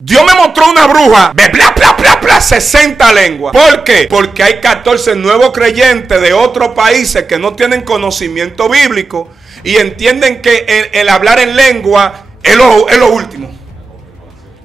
Dios me mostró una bruja de bla, bla, bla, bla, 60 lenguas. ¿Por qué? Porque hay 14 nuevos creyentes de otros países que no tienen conocimiento bíblico y entienden que el, hablar en lengua es lo, es lo último.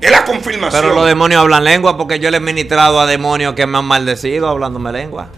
Es la confirmación. Pero los demonios hablan lengua porque yo le he ministrado a demonios que me han maldecido hablándome lengua.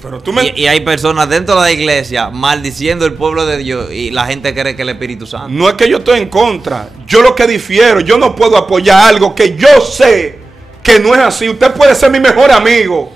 Pero tú me... Y, y hay personas dentro de la iglesia maldiciendo el pueblo de Dios y la gente cree que el Espíritu Santo. No es que yo estoy en contra. Yo lo que difiero, yo no puedo apoyar algo que yo sé que no es así. Usted puede ser mi mejor amigo.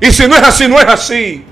Y si no es así, no es así.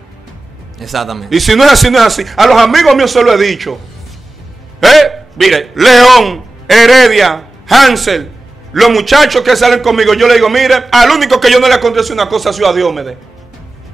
Exactamente. Y si no es así, no es así. A los amigos míos se lo he dicho. ¿Eh? Mire, León, Heredia, Hansel, los muchachos que salen conmigo, yo le digo, mire, al único que yo no le acontece una cosa, ha a Diómedes.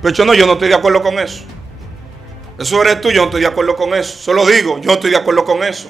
Pero yo no, yo no estoy de acuerdo con eso. Eso eres tú, yo no estoy de acuerdo con eso. Solo digo, yo no estoy de acuerdo con eso.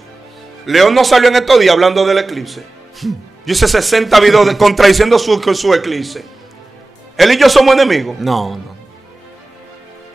León no salió en estos días hablando del eclipse. Yo hice 60 videos de, contradiciendo su, su eclipse. Él y yo somos enemigos. No, no.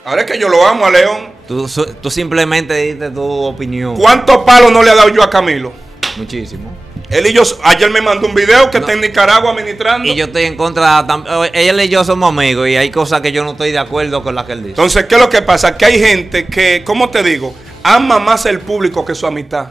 Ahora es que yo lo amo a León. Tú, tú simplemente diste tu opinión. ¿Cuántos palos no le ha dado yo a Camilo? Muchísimo. Él y yo, ayer me mandó un video que está en Nicaragua administrando. Y yo estoy en contra. tam- eh, Él y yo somos amigos y hay cosas que yo no estoy de acuerdo con las que él dice. Entonces, ¿qué es lo que pasa? Que hay gente que, ¿cómo te digo? Ama más el público que su amistad.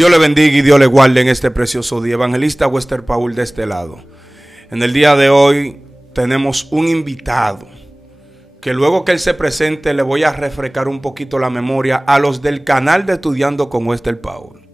Dios le bendiga y Dios le guarde en este precioso día. Evangelista Wester Paul de este lado. En el día de hoy tenemos un invitado que luego que él se presente le voy a refrescar un poquito la memoria a los del canal de Estudiando con Wester Paul.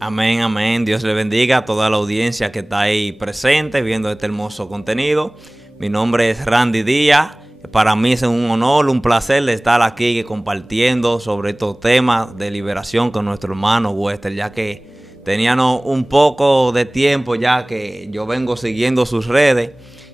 Amén, amén. Dios le bendiga a toda la audiencia que está ahí presente viendo este hermoso contenido. Mi nombre es Randy Díaz. Para mí es un honor, un placer estar aquí compartiendo sobre estos temas de liberación con nuestro hermano Wester, ya que teníamos un poco de tiempo ya que yo vengo siguiendo sus redes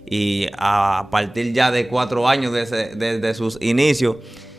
y a partir ya de cuatro años desde, desde sus inicios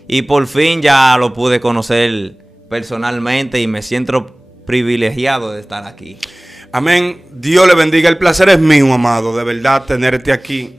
y por fin ya lo pude conocer personalmente y me siento privilegiado de estar aquí. Amén. Dios le bendiga. El placer es mío, amado, de verdad tenerte aquí.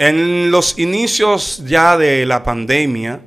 En los inicios ya de la pandemia,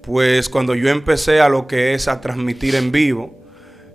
pues cuando yo empecé a lo que es a transmitir en vivo,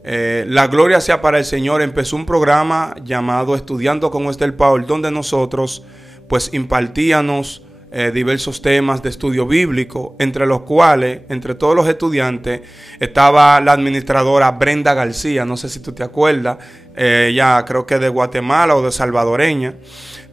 eh, la gloria sea para el Señor, empezó un programa llamado Estudiando con Wester Paul, donde nosotros pues impartíamos eh, diversos temas de estudio bíblico, entre los cuales, entre todos los estudiantes, estaba la administradora Brenda García, no sé si tú te acuerdas, eh, ella creo que de Guatemala o de salvadoreña.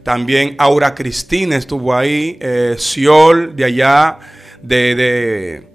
También Aura Cristina estuvo ahí, eh, Siol de allá, de, de,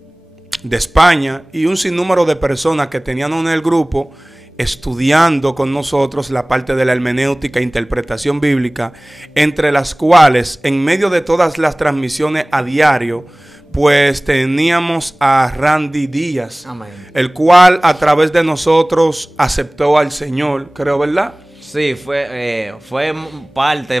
de España, y un sinnúmero de personas que tenían en el grupo estudiando con nosotros la parte de la hermenéutica e interpretación bíblica, entre las cuales, en medio de todas las transmisiones a diario, pues teníamos a Randy Díaz, Amén. el cual a través de nosotros aceptó al Señor, creo, ¿verdad? Sí, fue, eh, fue parte de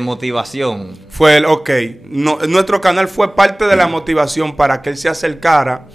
motivación. Fue el, ok, no- nuestro canal fue parte de la motivación para que él se acercara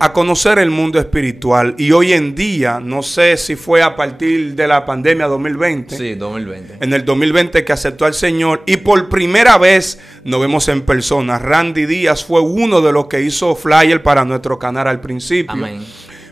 a conocer el mundo espiritual. Y hoy en día, no sé si fue a partir de la pandemia 2020, Sí, 2020. en el 2020 que aceptó al Señor y por primera vez nos vemos en persona. Randy Díaz fue uno de los que hizo flyer para nuestro canal al principio. Amén.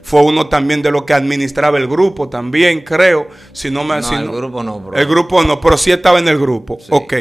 Fue uno también de los que administraba el grupo también, creo. Si no me No, si el no- grupo no, bro. el grupo no, pero sí estaba en el grupo. Sí. Ok.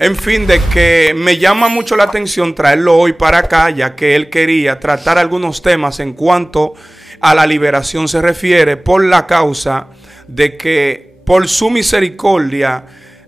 En fin, de que me llama mucho la atención traerlo hoy para acá, ya que él quería tratar algunos temas en cuanto a la liberación se refiere, por la causa de que por su misericordia,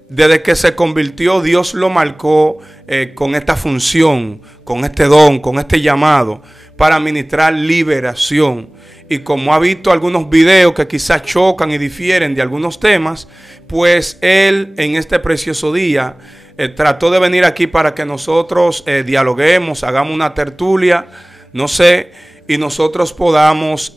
desde que se convirtió, Dios lo marcó eh, con esta función, con este don, con este llamado, para ministrar liberación. Y como ha visto algunos videos que quizás chocan y difieren de algunos temas, pues él en este precioso día eh, trató de venir aquí para que nosotros eh, dialoguemos, hagamos una tertulia, no sé, y nosotros podamos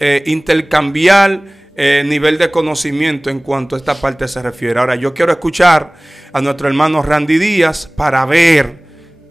eh, intercambiar nivel de conocimiento en cuanto a esta parte se refiere. Ahora, yo quiero escuchar a nuestro hermano Randy Díaz para ver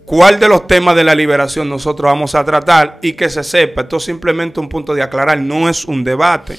cuál de los temas de la liberación nosotros vamos a tratar y que se sepa. Esto es simplemente un punto de aclarar, no es un debate.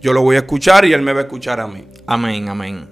Yo lo voy a escuchar y él me va a escuchar a mí. Amén, amén.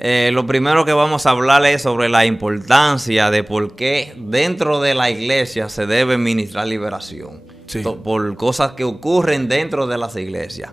Eh, lo primero que vamos a hablar es sobre la importancia de por qué dentro de la iglesia se debe ministrar liberación. Por cosas que ocurren dentro de las iglesias.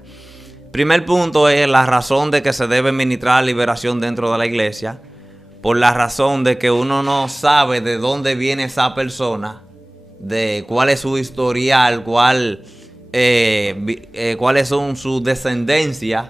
Primer punto es la razón de que se debe ministrar liberación dentro de la iglesia. Por la razón de que uno no sabe de dónde viene esa persona, de cuál es su historial, cuál, eh, eh, cuáles son sus descendencias,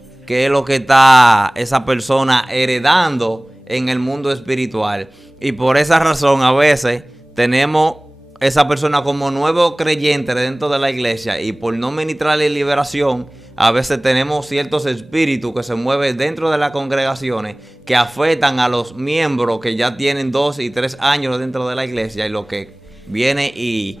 qué es lo que está esa persona heredando en el mundo espiritual. Y por esa razón a veces tenemos esa persona como nuevo creyente dentro de la iglesia y por no ministrarle liberación, a veces tenemos ciertos espíritus que se mueven dentro de las congregaciones que afectan a los miembros que ya tienen dos y tres años dentro de la iglesia y lo que viene y,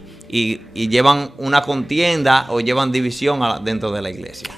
llevan una contienda o llevan división dentro de la iglesia.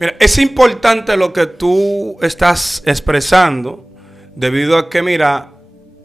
Mira, es importante lo que tú estás expresando debido a que, mira,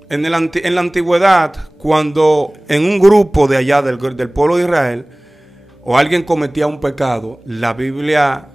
en, en la antigüedad, cuando en un grupo de allá del, del pueblo de Israel, o alguien cometía un pecado, la Biblia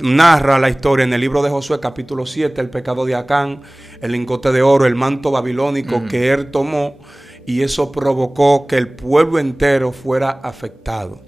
narra la historia en el libro de Josué capítulo 7, el pecado de Acán, el lingote de oro, el manto babilónico que él tomó y eso provocó que el pueblo entero fuera afectado.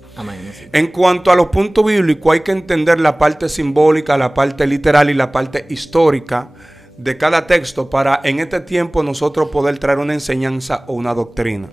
En cuanto a los puntos bíblicos, hay que entender la parte simbólica, la parte literal y la parte histórica de cada texto para en este tiempo nosotros poder traer una enseñanza o una doctrina.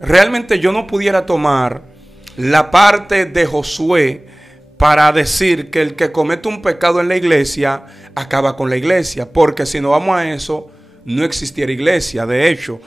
Realmente yo no pudiera tomar la parte de Josué para decir que el que comete un pecado en la iglesia acaba con la iglesia, porque si no vamos a eso, no existiera iglesia. De hecho,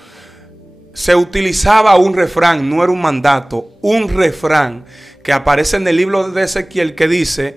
se utilizaba un refrán, no era un mandato, un refrán que aparece en el libro de Ezequiel que dice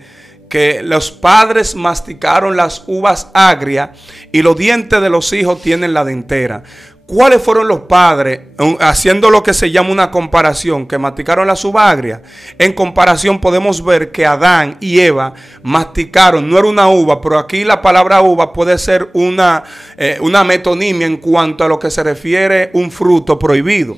que los padres masticaron las uvas agrias y los dientes de los hijos tienen la dentera. ¿Cuáles fueron los padres haciendo lo que se llama una comparación que masticaron la subagria? En comparación podemos ver que Adán y Eva masticaron, no era una uva, pero aquí la palabra uva puede ser una, eh, una metonimia en cuanto a lo que se refiere un fruto prohibido.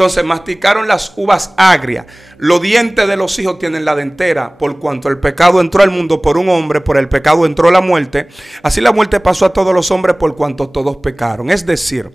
Entonces masticaron las uvas agrias. Los dientes de los hijos tienen la dentera, por cuanto el pecado entró al mundo por un hombre, por el pecado entró la muerte. Así la muerte pasó a todos los hombres por cuanto todos pecaron. Es decir,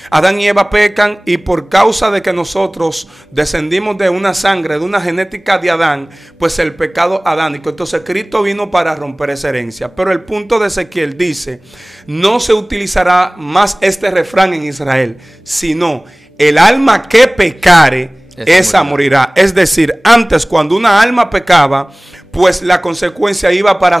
Adán y Eva pecan y por causa de que nosotros descendimos de una sangre, de una genética de Adán, pues el pecado adánico. Entonces Cristo vino para romper esa herencia. Pero el punto de Ezequiel dice, no se utilizará más este refrán en Israel, sino el alma que pecare, esa, morirá. Es decir, antes cuando una alma pecaba, pues la consecuencia iba para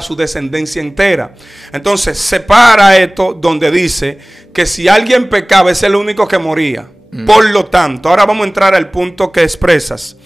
su descendencia entera. Entonces, separa esto donde dice que si alguien pecaba, es el único que moría. Mm. Por lo tanto, ahora vamos a entrar al punto que expresas.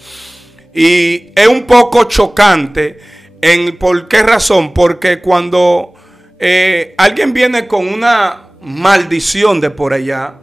Y es un poco chocante. En, ¿Por qué razón? Porque cuando eh, alguien viene con una maldición de por allá,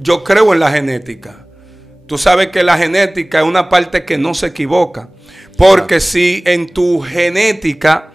yo creo en la genética. Tú sabes que la genética es una parte que no se equivoca. Porque si en tu genética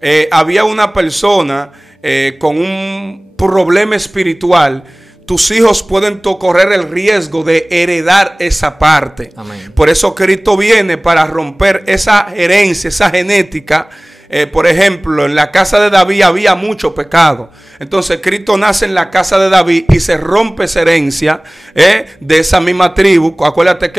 eh, había una persona eh, con un problema espiritual, tus hijos pueden correr el riesgo de heredar esa parte. Por eso Cristo viene para romper esa herencia, esa genética eh, por ejemplo, en la casa de David había mucho pecado. Entonces Cristo nace en la casa de David y se rompe esa herencia eh, de esa misma tribu. Acuérdate que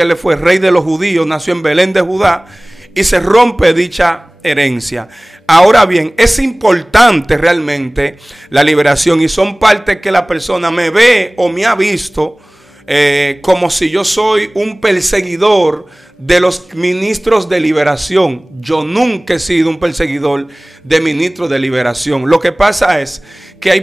él fue rey de los judíos, nació en Belén de Judá y se rompe dicha herencia. Ahora bien, es importante realmente la liberación y son partes que la persona me ve o me ha visto eh, como si yo soy un perseguidor de los ministros de liberación. Yo nunca he sido un perseguidor de ministros de liberación. Lo que pasa es que hay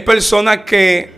personas que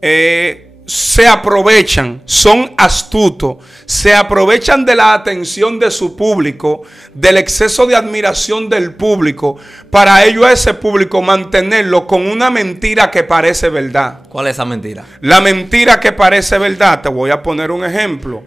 eh, se aprovechan, son astutos, se aprovechan de la atención de su público, del exceso de admiración del público, para ello a ese público mantenerlo con una mentira que parece verdad. ¿Cuál es esa mentira? La mentira que parece verdad, te voy a poner un ejemplo.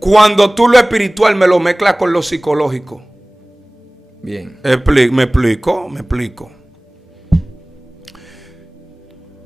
Cuando tú lo espiritual me lo mezclas con lo psicológico. Bien. Me explico, me explico.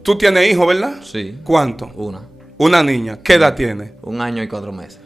Tú tienes hijos, ¿verdad? Sí. ¿Cuánto? Una. Una niña. ¿Qué edad tiene? Un año y cuatro meses.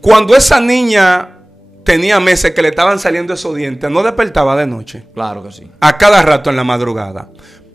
Cuando esa niña tenía meses que le estaban saliendo esos dientes, no despertaba de noche. Claro que sí. A cada rato en la madrugada.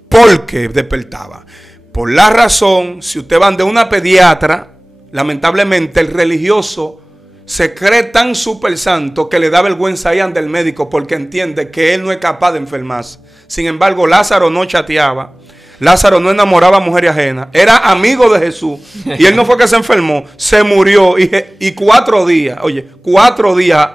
¿Por qué despertaba? Por la razón, si usted van de una pediatra, lamentablemente el religioso se cree tan super santo que le da vergüenza ir ante el médico porque entiende que él no es capaz de enfermarse. Sin embargo, Lázaro no chateaba. Lázaro no enamoraba a mujeres ajenas. Era amigo de Jesús. Y él no fue que se enfermó, se murió. Y, y cuatro días, oye, cuatro días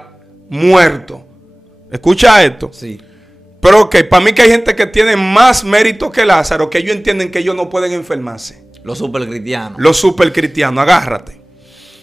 muerto. Escucha esto. Sí. Pero que para mí que hay gente que tiene más mérito que Lázaro, que ellos entienden que ellos no pueden enfermarse. Los super cristianos. Los super cristianos, agárrate.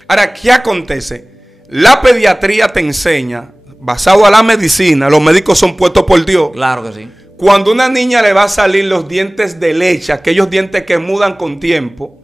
Ahora, ¿qué acontece? La pediatría te enseña, basado a la medicina, los médicos son puestos por Dios. Claro que sí. Cuando una niña le va a salir los dientes de leche, aquellos dientes que mudan con tiempo,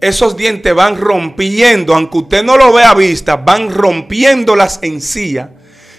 esos dientes van rompiendo, aunque usted no lo vea a vista, van rompiendo las encías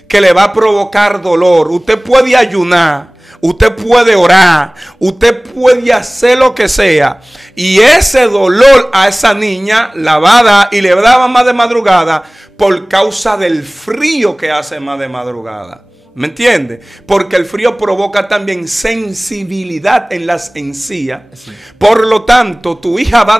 que le va a provocar dolor. Usted puede ayunar, usted puede orar, usted puede hacer lo que sea. Y ese dolor a esa niña la va a dar y le daba más de madrugada por causa del frío que hace más de madrugada. ¿Me entiende? Porque el frío provoca también sensibilidad en las encías. Sí. Por lo tanto, tu hija va a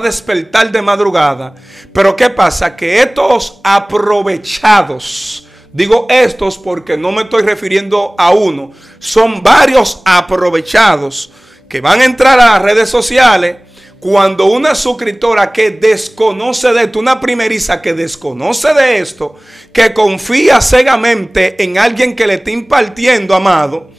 despertar de madrugada. Pero ¿qué pasa? Que estos aprovechados, digo estos porque no me estoy refiriendo a uno, son varios aprovechados que van a entrar a las redes sociales cuando una suscriptora que desconoce de esto, una primeriza que desconoce de esto, que confía ciegamente en alguien que le está impartiendo, amado,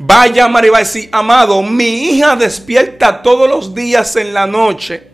va a llamar y va a decir, amado, mi hija despierta todos los días en la noche.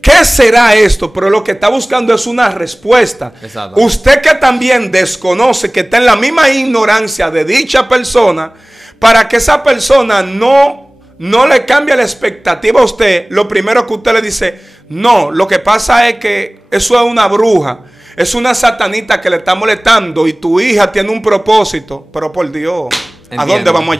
¿Qué será esto? Pero lo que está buscando es una respuesta. Exacto. Usted que también desconoce, que está en la misma ignorancia de dicha persona, para que esa persona no no le cambia la expectativa a usted, lo primero que usted le dice, no, lo que pasa es que eso es una bruja, es una satanita que le está molestando y tu hija tiene un propósito, pero por Dios, ¿a dónde vamos a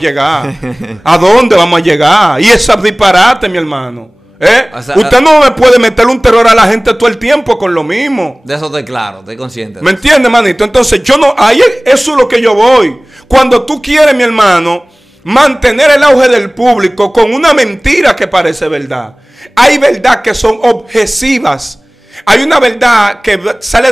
llegar? ¿A dónde vamos a llegar? Y esa disparate, mi hermano. ¿Eh? O sea, usted no me puede meter un terror a la gente todo el tiempo con lo mismo. De eso estoy claro, estoy consciente. ¿Me entiendes, manito? Entonces, yo no, ahí es- eso es lo que yo voy. Cuando tú quieres, mi hermano, mantener el auge del público con una mentira que parece verdad. Hay verdad que son objesivas. Hay una verdad que sale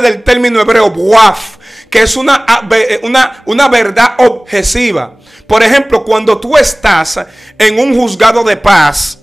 del término hebreo buaf, que es una, ve- una, una verdad objetiva. Por ejemplo, cuando tú estás en un juzgado de paz,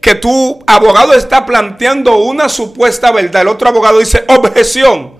que tu abogado está planteando una supuesta verdad, el otro abogado dice objeción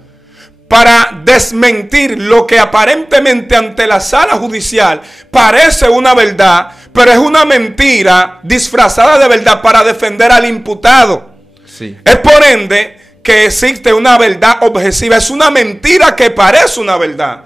para desmentir lo que aparentemente ante la sala judicial parece una verdad, pero es una mentira disfrazada de verdad para defender al imputado. Sí. Es por ende que existe una verdad objetiva, es una mentira que parece una verdad.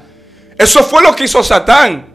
Eso fue lo que hizo Satán.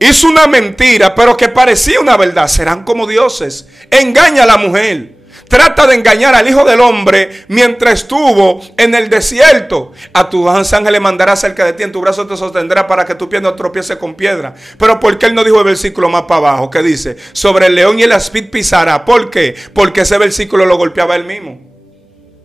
Hizo una mentira, pero que parecía una verdad. Serán como dioses. Engaña a la mujer. Trata de engañar al Hijo del Hombre mientras estuvo en el desierto. A tus ángeles mandará cerca de ti, en tu brazo te sostendrá para que tu pie no tropiece con piedra. Pero ¿por qué él no dijo el versículo más para abajo? Que dice, sobre el león y el aspid pisará. ¿Por qué? Porque ese versículo lo golpeaba él mismo.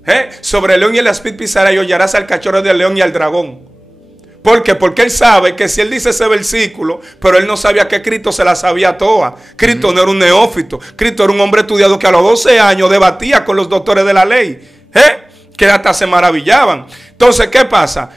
¿Eh? Sobre el león y el aspid pisará y hollarás al cachorro del león y al dragón. ¿Por qué? Porque él sabe que si él dice ese versículo, pero él no sabía que Cristo se la sabía toda. Cristo no era un neófito. Cristo era un hombre estudiado que a los 12 años debatía con los doctores de la ley. ¿Eh? Que hasta se maravillaban. Entonces, ¿qué pasa?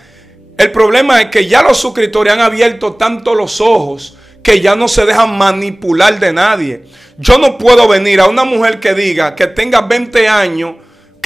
El problema es que ya los suscriptores han abierto tanto los ojos que ya no se dejan manipular de nadie. Yo no puedo venir a una mujer que diga que tenga 20 años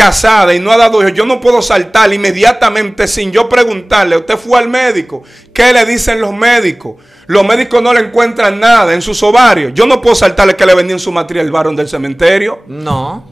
casada y no ha dado hijos, yo no puedo saltar inmediatamente sin yo preguntarle, usted fue al médico, ¿qué le dicen los médicos? Los médicos no le encuentran nada en sus ovarios. Yo no puedo saltarle que le vendí en su matriz el varón del cementerio. No.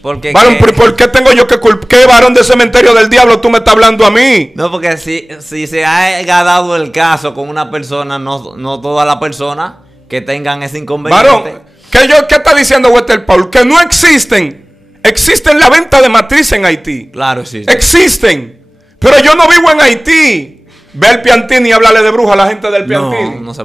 Porque. Varón, que- ¿por, qué tengo yo que culpar? ¿Qué varón del cementerio del diablo tú me estás hablando a mí? No, porque si, si se ha dado el caso con una persona, no, no todas las personas que tengan ese inconveniente. Varón, ¿qué, yo, ¿qué está diciendo Wester Paul? Que no existen. Existen la venta de matriz en Haití. Claro, sí. Existen. Pero yo no vivo en Haití. Ve el Piantini y háblale de bruja a la gente del Piantini. No, no se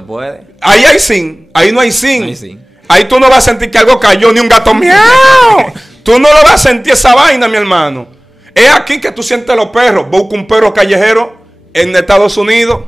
puede. Ahí hay sin, ahí no hay sin. Hay zinc. Ahí tú no vas a sentir que algo cayó, ni un gato miau. tú no lo vas a sentir esa vaina, mi hermano. Es aquí que tú sientes los perros. Busca un perro callejero en Estados Unidos.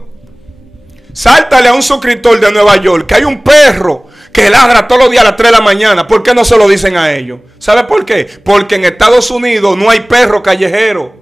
Sáltale a un suscriptor de Nueva York que hay un perro que ladra todos los días a las 3 de la mañana. ¿Por qué no se lo dicen a ellos? ¿Sabe por qué? Porque en Estados Unidos no hay perro callejero.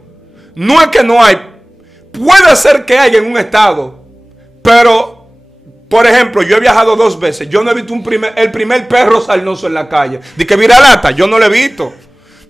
No es que no hay. Puede ser que haya en un estado. Pero, por ejemplo, yo he viajado dos veces. Yo no he visto un el primer perro salnoso en la calle. De que lata, yo no lo he visto.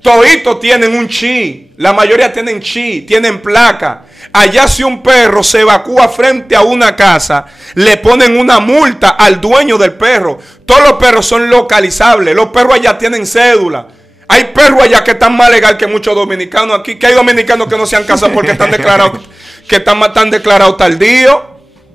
Toditos tienen un chi. La mayoría tienen chi, tienen placa. Allá si un perro se evacúa frente a una casa, le ponen una multa al dueño del perro. Todos los perros son localizables. Los perros allá tienen cédula. Hay perros allá que están más legal que muchos dominicanos aquí. Que hay dominicanos que no se han casado porque están declarados, que están, están declarados tardío.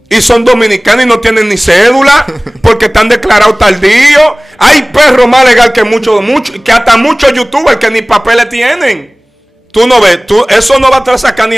Y son dominicanos y no tienen ni cédula porque están declarados tardíos. Hay perros más legal que muchos, muchos, que hasta muchos youtubers que ni papeles tienen. Tú no ves, tú, eso no va a sacar ni,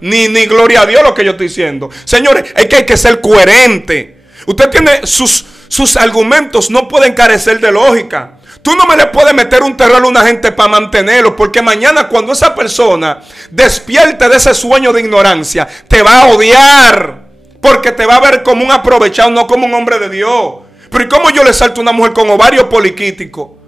ni, ni gloria a Dios lo que yo estoy diciendo. Señores, es que hay que ser coherente. Usted tiene sus, sus argumentos, no pueden carecer de lógica. Tú no me le puedes meter un terror a una gente para mantenerlo, porque mañana cuando esa persona despierte de ese sueño de ignorancia, te va a odiar. Porque te va a ver como un aprovechado, no como un hombre de Dios. Pero ¿y cómo yo le salto a una mujer con ovario poliquítico?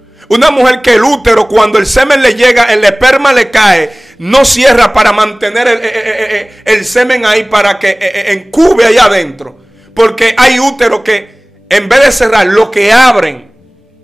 Una mujer que el útero, cuando el semen le llega, el esperma le cae, no cierra para mantener el, eh, eh, eh, semen ahí para que encube allá adentro. Porque hay útero que en vez de cerrar, lo que abren,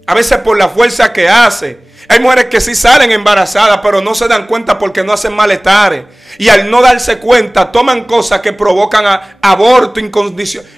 a veces por la fuerza que hace, hay mujeres que sí salen embarazadas, pero no se dan cuenta porque no hacen malestares. Y al no darse cuenta, toman cosas que provocan aborto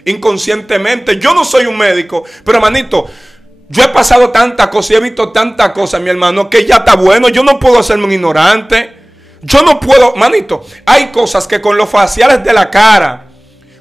inconscientemente. Yo no soy un médico, pero manito, yo he pasado tantas cosas y he visto tantas cosas, mi hermano, que ya está bueno. Yo no puedo hacerme un ignorante. Yo no puedo, manito, hay cosas que con los faciales de la cara,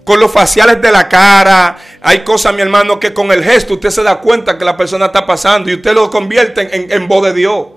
con los faciales de la cara. Hay cosas, mi hermano, que con el gesto usted se da cuenta que la persona está pasando y usted lo convierte en, voz de Dios.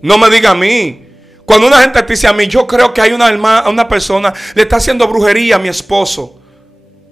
No me diga a mí. Cuando una gente te dice a mí, yo creo que hay una, hermana, una persona, le está haciendo brujería a mi esposo.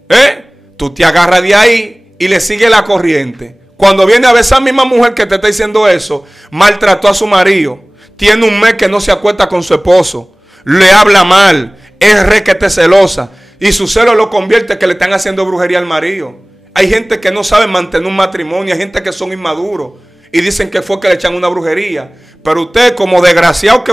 ¿Eh? Tú te agarras de ahí y le sigue la corriente. Cuando viene a ver esa misma mujer que te está diciendo eso, maltrató a su marido. Tiene un mes que no se acuesta con su esposo. Le habla mal. Es requete celosa. Y su celo lo convierte que le están haciendo brujería al marido. Hay gente que no sabe mantener un matrimonio, hay gente que son inmaduros y dicen que fue que le echan una brujería. Pero usted, como desgraciados que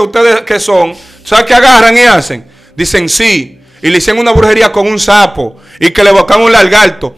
ustedes que son, ¿sabe qué agarran y hacen? Dicen sí. Y le hicieron una brujería con un sapo y que le bocan un largalto.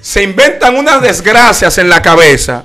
Se inventan unas desgracias en la cabeza.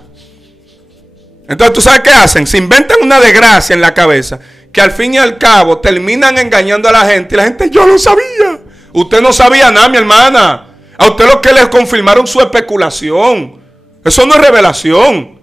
Entonces, ¿tú sabes qué hacen? Se inventan una desgracia en la cabeza que al fin y al cabo terminan engañando a la gente. Y la gente, yo lo sabía. Usted no sabía nada, mi hermana. A usted lo que le confirmaron su especulación. Eso no es revelación.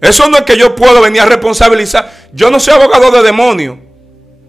Eso no es que yo puedo venir a responsabilizar. Yo no soy abogado de demonio.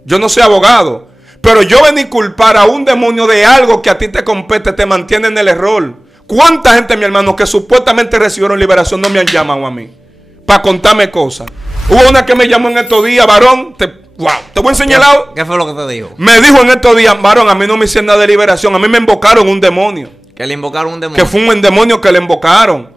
Yo no soy abogado. Pero yo venir a culpar a un demonio de algo que a ti te compete, te mantiene en el error. ¿Cuánta gente, mi hermano, que supuestamente recibieron liberación no me han llamado a mí? Para contarme cosas. Hubo una que me llamó en estos días, varón, te Wow, te voy a enseñar algo. ¿Qué fue lo que te dijo? Me dijo en estos días, varón, a mí no me hicieron nada de liberación. A mí me invocaron un demonio. ¿Que le invocaron un demonio? Que fue un demonio que le invocaron.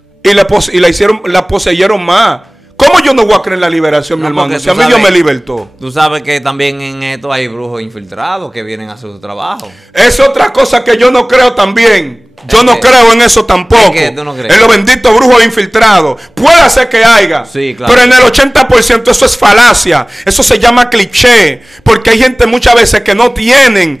Y le, y la hicieron, la poseyeron más. ¿Cómo yo no voy a creer en la liberación, mi hermano? Si a mí Dios me libertó. Tú sabes que también en esto hay brujos infiltrados que vienen a hacer su trabajo. Es otra cosa que yo no creo también. Yo no creo en eso tampoco. ¿En, los benditos brujos infiltrados. Puede ser que haya. Pero en el 80% eso es falacia. Eso se llama cliché. Porque hay gente muchas veces que no tienen,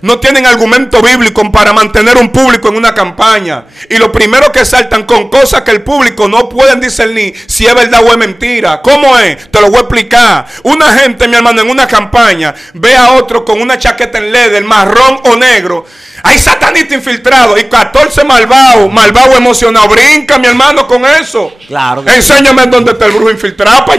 no tienen argumento bíblico para mantener un público en una campaña. Y lo primero que saltan con cosas que el público no pueden discernir si es verdad o es mentira. ¿Cómo es? Te lo voy a explicar. Una gente, mi hermano, en una campaña ve a otro con una chaqueta en leather, marrón o negro hay satanistas infiltrados y 14 malvados, malvados emocionados. Brinca, mi hermano, con eso. Claro. Enséñame en dónde está el brujo infiltrado para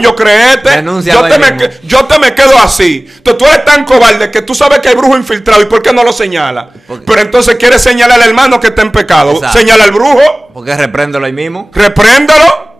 yo creerte. Yo te, me, yo te, me, quedo así. Entonces, tú eres tan cobarde que tú sabes que hay brujo infiltrado. ¿Y por qué no lo señala? Pero entonces quieres señalar al hermano que está en pecado. Señala al brujo. Porque repréndelo ahí mismo. Repréndelo.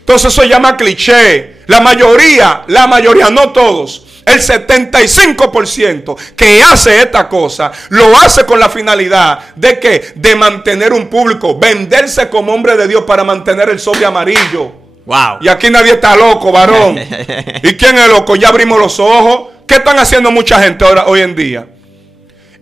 Entonces eso se llama cliché. La mayoría, la mayoría, no todos el 75% que hace esta cosa, lo hace con la finalidad de que de mantener un público, venderse como hombre de Dios para mantener el sobre amarillo. Wow. Y aquí nadie está loco, varón. ¿Y quién es loco? Ya abrimos los ojos. ¿Qué están haciendo mucha gente ahora, hoy en día?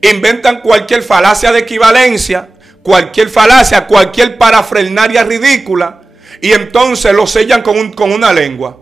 Inventan cualquier falacia de equivalencia, cualquier falacia, cualquier parafrenaria ridícula, y entonces lo sellan con, un- con una lengua.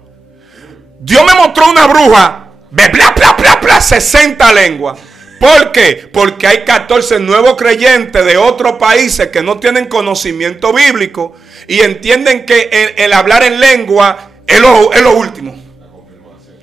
Dios me mostró una bruja, bla, bla, bla, bla, 60 lenguas. ¿Por qué? Porque hay 14 nuevos creyentes de otros países que no tienen conocimiento bíblico y entienden que el, hablar en lengua es lo, es lo último.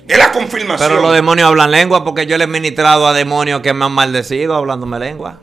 Es la confirmación. Pero los demonios hablan lengua porque yo le he ministrado a demonios que me han maldecido hablándome lengua.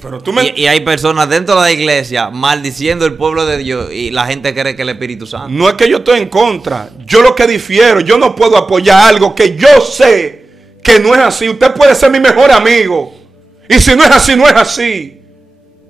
Pero tú me... Y, y hay personas dentro de la iglesia maldiciendo el pueblo de Dios y la gente cree que el Espíritu Santo. No es que yo estoy en contra. Yo lo que difiero, yo no puedo apoyar algo que yo sé que no es así. Usted puede ser mi mejor amigo. Y si no es así, no es así.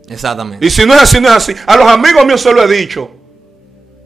Exactamente. Y si no es así, no es así. A los amigos míos se lo he dicho.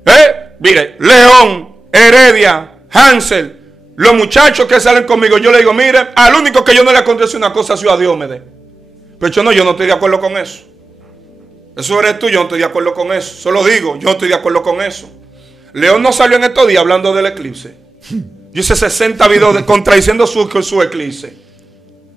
¿Eh? Mire, León, Heredia, Hansel, los muchachos que salen conmigo, yo le digo, mire, al único que yo no le acontece una cosa ha sido a Diómedes. Pero yo no, yo no estoy de acuerdo con eso. Eso eres tú, yo no estoy de acuerdo con eso. Solo digo, yo no estoy de acuerdo con eso. León no salió en estos días hablando del eclipse. Yo hice 60 videos de- contradiciendo su, su eclipse.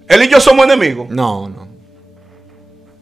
Él y yo somos enemigos. No, no.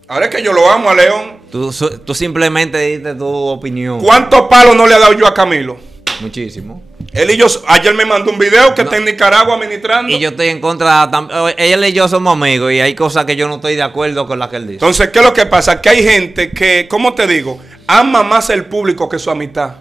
Ahora es que yo lo amo a León. Tú, tú simplemente diste tu opinión. ¿Cuántos palos no le ha dado yo a Camilo? Muchísimo. Él y yo, ayer me mandó un video que está en Nicaragua ministrando. Y yo estoy en contra. eh, Ella y yo somos amigos y hay cosas que yo no estoy de acuerdo con las que él dice. Entonces, ¿qué es lo que pasa? Que hay gente que, ¿cómo te digo? Ama más el público que su amistad.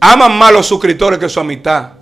Aman más los suscriptores que su amistad.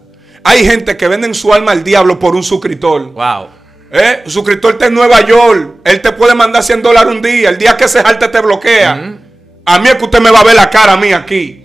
Hay gente que venden su alma al diablo por un suscriptor. Wow. ¿Eh? Un suscriptor está en Nueva York. Él te puede mandar 100 dólares un día. El día que se jalte te bloquea. A mí es que usted me va a ver la cara a mí aquí.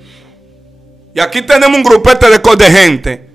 Y aquí tenemos un grupete de, de gente.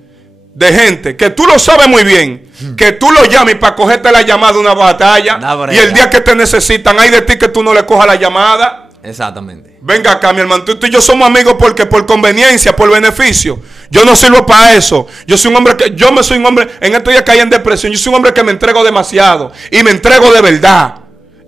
De gente que tú lo sabes muy bien. Que tú lo llames para cogerte la llamada de una batalla. Y el día que te necesitan, hay de ti que tú no le cojas la llamada. Exactamente. Venga acá, mi hermano. Tú, tú y yo somos amigos porque por conveniencia, por beneficio. Yo no sirvo para eso. Yo soy un hombre que, yo me soy un hombre, en estos días caí en depresión. Yo soy un hombre que me entrego demasiado. Y me entrego de verdad.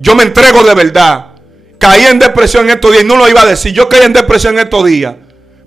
Yo me entrego de verdad. Caí en depresión en estos días y no lo iba a decir. Yo caí en depresión en estos días.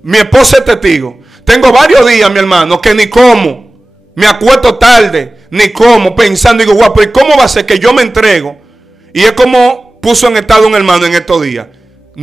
Mi esposa es testigo. Tengo varios días, mi hermano, que ni como. Me acuesto tarde, ni como, pensando, digo, guapo, ¿y cómo va a ser que yo me entrego? Y es como puso en estado un hermano en estos días.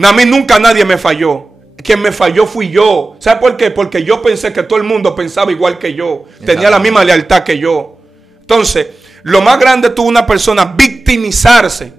A mí nunca nadie me falló. Quien me falló fui yo. ¿Sabe por qué? Porque yo pensé que todo el mundo pensaba igual que yo. Tenía la misma lealtad que yo. Entonces, lo más grande tuvo una persona victimizarse.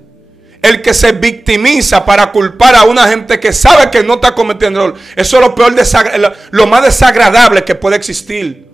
El que se victimiza para culpar a una gente que sabe que no está cometiendo error. Eso es lo peor, lo- más desagradable que puede existir.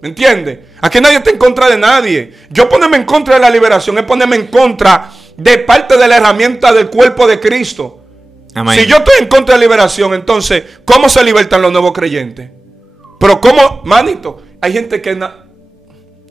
¿Me entiendes? Aquí nadie está en contra de nadie. Yo ponerme en contra de la liberación es ponerme en contra de parte de la herramienta del cuerpo de Cristo. Amén. Si yo estoy en contra de la liberación, entonces, ¿cómo se libertan los nuevos creyentes? Pero ¿cómo, manito? Hay gente que...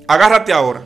Agárrate ahora.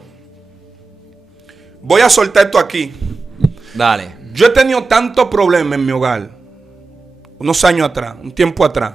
Voy a soltar esto aquí. Dale. Yo he tenido tantos problemas en mi hogar, unos años atrás, un tiempo atrás,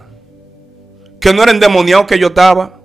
que no era endemoniado que yo estaba.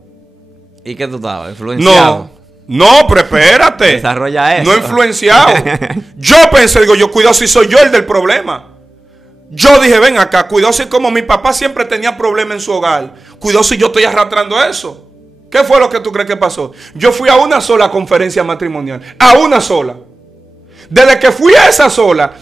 ¿Y qué tú estabas? ¿Influenciado? No, no, pero espérate. Desarrolla eso. No influenciado. Yo pensé, digo, yo cuidado si soy yo el del problema. Yo dije, ven acá, cuidado si como mi papá siempre tenía problemas en su hogar, cuidado si yo estoy arrastrando eso. ¿Qué fue lo que tú crees que pasó? Yo fui a una sola conferencia matrimonial, a una sola. Desde que fui a esa sola,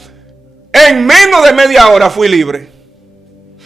en menos de media hora fui libre.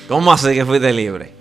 ¿Cómo así que fuiste libre?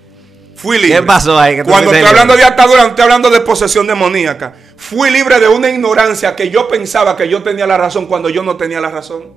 Fui libre. ¿Qué pasó ahí que Cuando estoy hablando de libre? atadura, no estoy hablando de posesión demoníaca. Fui libre de una ignorancia que yo pensaba que yo tenía la razón cuando yo no tenía la razón.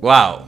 Wow.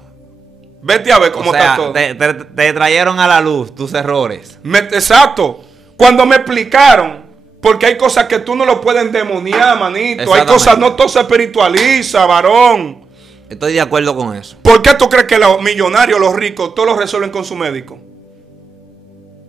Vete a ver cómo o sea, está todo. te, te- te trajeron a la luz tus errores. Me- exacto. Cuando me explicaron, porque hay cosas que tú no lo puedes endemoniar, manito. Hay cosas, no todo se espiritualiza, varón. Estoy de acuerdo con eso. ¿Por qué tú crees que los millonarios, los ricos, todos lo resuelven con su médico?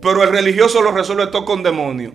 Pero el religioso lo resuelve todo con demonio.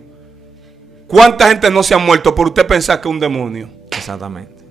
¿Cuánta gente no se ha muerto por usted pensar que es un demonio? Exactamente.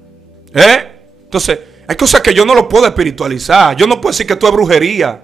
¿Eh? Entonces, hay cosas que yo no lo puedo espiritualizar. Yo no puedo decir que esto es brujería.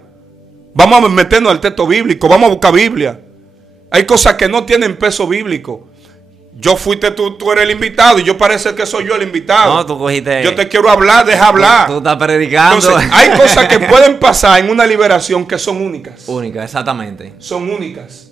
Vamos a meternos al texto bíblico, vamos a buscar Biblia. Hay cosas que no tienen peso bíblico. Yo fuiste tú, tú eres el invitado y yo parece que soy yo el invitado. No, tú cogiste. Yo te quiero hablar, deja hablar. Tú, tú estás predicando. Entonces, hay cosas que pueden pasar en una liberación que son únicas. Única, exactamente. Son únicas.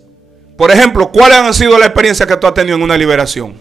Por ejemplo, ¿cuáles han sido las experiencias que tú has tenido en una liberación?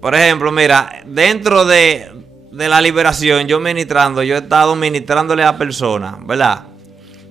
Por ejemplo, mira, dentro de, de la liberación, yo ministrando, yo he estado ministrándole a personas, ¿verdad?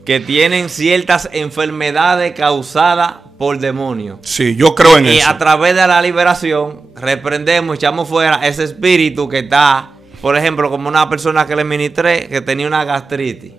Que tienen ciertas enfermedades causadas por demonios. Sí, yo creo en Y eso. a través de la liberación, reprendemos, echamos fuera ese espíritu que está, por ejemplo, como una persona que le ministré que tenía una gastritis.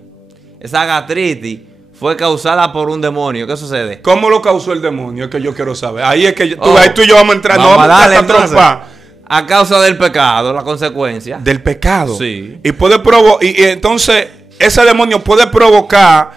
Esa gastritis fue causada por un demonio. ¿Qué sucede? ¿Cómo lo causó el demonio? Es que yo quiero saber. Ahí es que yo- tú, Oh, ahí tú y yo vamos a entrar. no vamos a darle, a. A causa del pecado, la consecuencia. Del pecado. Sí. Y puede provocar. Y, y entonces, ese demonio puede provocar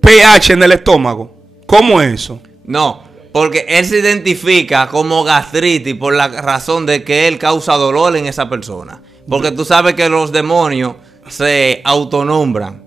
pH en el estómago. ¿Cómo es eso? No, porque él se identifica como gastritis por la razón de que él causa dolor en esa persona. Porque tú sabes que los demonios se autonombran.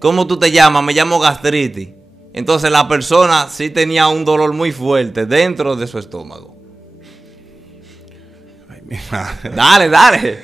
¿Cómo tú te llamas? Me llamo gastritis. Entonces la persona sí tenía un dolor muy fuerte dentro de su estómago. Ay, mi madre. Dale, dale.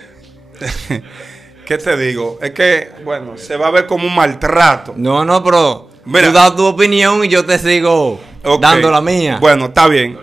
¿Qué te digo? Es que, bueno, se va a ver como un maltrato. No, no, pero Mira. tú das tu opinión y yo te sigo Dando la mía. Bueno, está bien.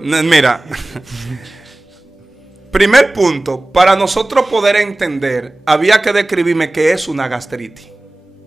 Mira, primer punto, para nosotros poder entender, había que describirme qué es una gastritis.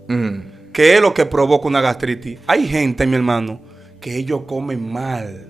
Ujú. ¿Qué es lo que provoca una gastritis? Hay gente, mi hermano, que ellos comen mal.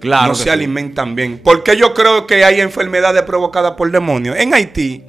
Claro. no se sí. alimentan bien. ¿Por qué yo creo que hay enfermedades provocadas por demonios? En Haití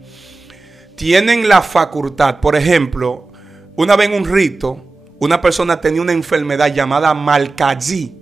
tienen la facultad, por ejemplo, una vez en un rito, una persona tenía una enfermedad llamada Malcazí.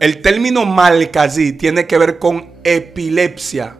El término Malcazí tiene que ver con epilepsia.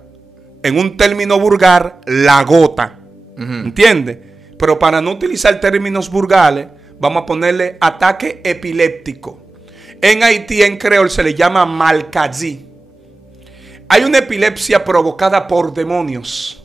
En un término vulgar, la gota. ¿Entiendes? Pero para no utilizar términos vulgares, vamos a ponerle ataque epiléptico. En Haití, en creol, se le llama malcazí. Hay una epilepsia provocada por demonios.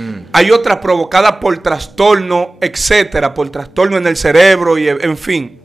Mm. Hay otra provocada por trastorno, etcétera, por trastorno en el cerebro y en fin.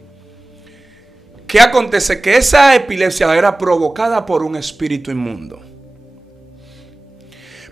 ¿Qué acontece? Que esa epilepsia era provocada por un espíritu inmundo.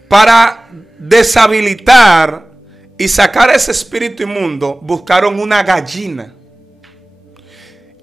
Para deshabilitar y sacar ese espíritu inmundo, buscaron una gallina.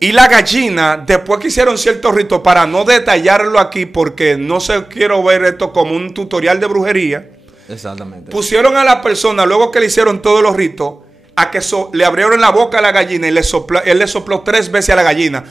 Y la gallina, después que hicieron ciertos ritos, para no detallarlo aquí, porque no se quiero ver esto como un tutorial de brujería, Exactamente. pusieron a la persona, luego que le hicieron todos los ritos, a que so- le abrieron la boca a la gallina y le sopló, él le sopló tres veces a la gallina.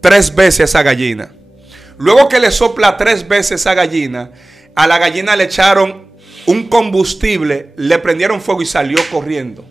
Tres veces a esa gallina. Luego que le sopla tres veces a esa gallina, a la gallina le echaron un combustible, le prendieron fuego y salió corriendo.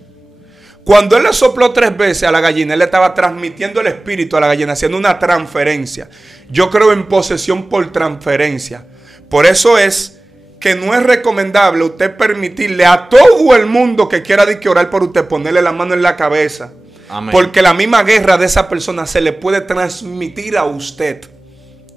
Cuando él le sopló tres veces a la gallina, él le estaba transmitiendo el espíritu a la gallina, haciendo una transferencia. Yo creo en posesión por transferencia. Por eso es que no es recomendable usted permitirle a todo el mundo que quiera que orar por usted, ponerle la mano en la cabeza. Amén. Porque la misma guerra de esa persona se le puede transmitir a usted.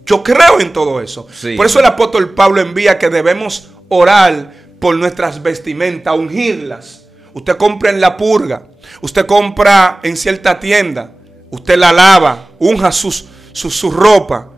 Yo creo en todo eso. Sí. Por eso el apóstol Pablo envía que debemos orar por nuestras vestimentas, ungirlas. Usted compra en la purga, usted compra en cierta tienda, usted la lava, unja sus, su, su ropa.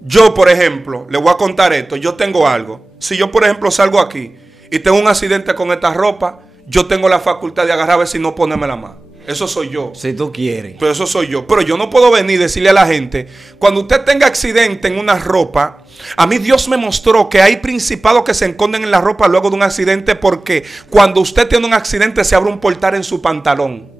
Yo, por ejemplo, le voy a contar esto, yo tengo algo. Si yo, por ejemplo, salgo aquí y tengo un accidente con esta ropa, yo tengo la facultad de agarrar a ver si no ponerme la mano. Eso soy yo. Si tú quieres. Pero eso soy yo. Pero yo no puedo venir y decirle a la gente, cuando usted tenga accidente en una ropa, a mí Dios me mostró que hay principados que se esconden en la ropa luego de un accidente porque cuando usted tiene un accidente se abre un portal en su pantalón.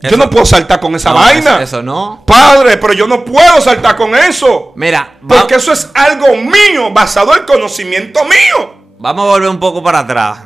Eso- yo no puedo saltar con esa No, vaina. Eso, eso no. Padre, pero yo no puedo saltar con eso. Mira, va- Porque eso es algo mío, basado en conocimiento mío. vamos a volver un poco para atrás.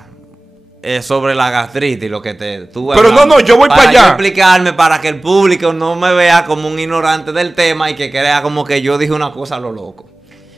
eh, sobre la gastritis, lo que te Pero hablando. no, no, yo voy para allá. explicarme para que el público no me vea como un ignorante del tema y que crea como que yo dije una cosa a lo loco.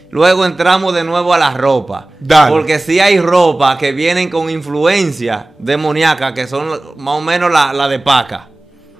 Luego entramos de nuevo a la ropa. Dale. Porque sí hay ropa que vienen con influencia demoníaca, que son más o menos la, la de paca.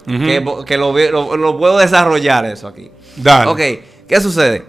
Que, lo, lo- lo puedo desarrollar eso aquí. Dale. Ok, ¿qué sucede?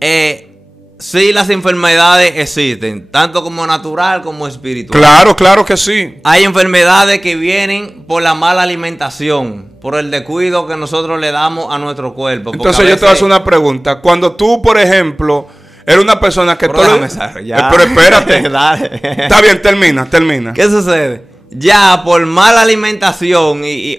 Eh, sí las enfermedades existen, tanto como natural como espiritual. Claro, claro que sí. Hay enfermedades que vienen por la mala alimentación, por el descuido que nosotros le damos a nuestro cuerpo. Entonces yo te voy a hacer una pregunta. Cuando tú, por ejemplo, eres una persona que Pero todo... déjame. Eh, Pero espérate. Está bien, termina, termina. ¿Qué sucede? Ya por mala alimentación y, y-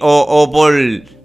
o, o por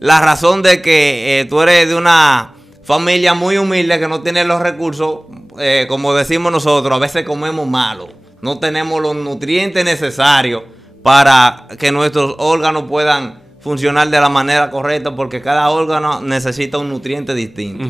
la razón de que eh, tú eres de una familia muy humilde que no tiene los recursos, eh, como decimos nosotros, a veces comemos malo. No tenemos los nutrientes necesarios para que nuestros órganos puedan funcionar de la manera correcta porque cada órgano necesita un nutriente distinto.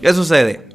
¿Qué sucede?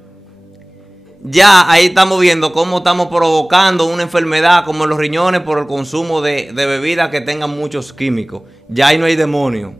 Ya ahí estamos viendo cómo estamos provocando una enfermedad como los riñones por el consumo de, de bebidas que tengan muchos químicos. Ya ahí no hay demonio.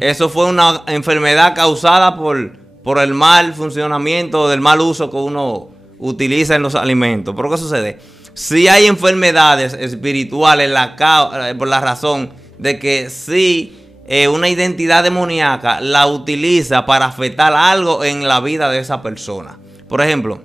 Eso fue una enfermedad causada por, por el mal funcionamiento, del mal uso que uno utiliza en los alimentos. ¿Pero qué sucede? Si hay enfermedades espirituales la eh, por la razón de que si eh, una identidad demoníaca la utiliza para afectar algo en la vida de esa persona. Por ejemplo,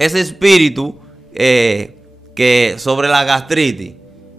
ese espíritu eh, que sobre la gastritis,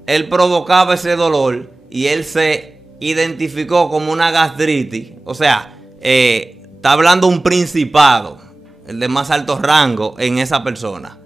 él provocaba ese dolor y él se identificó como una gastritis. O sea, eh, está hablando un principado, el de más alto rango en esa persona.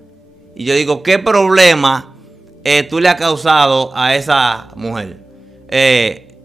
Y yo digo, ¿qué problema eh, tú le has causado a esa mujer?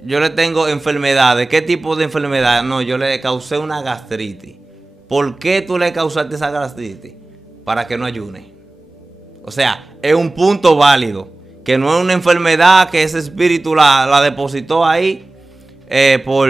Yo le tengo enfermedades. ¿Qué tipo de enfermedad? No, yo le causé una gastritis. ¿Por qué tú le causaste esa gastritis? Para que no ayune. O sea, es un punto válido. Que no es una enfermedad que ese espíritu la, la depositó ahí eh, por,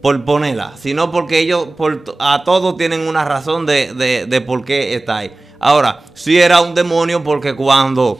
por ponerla, sino porque ellos por, a todos tienen una razón de, de- de por qué está ahí. Ahora, si era un demonio porque cuando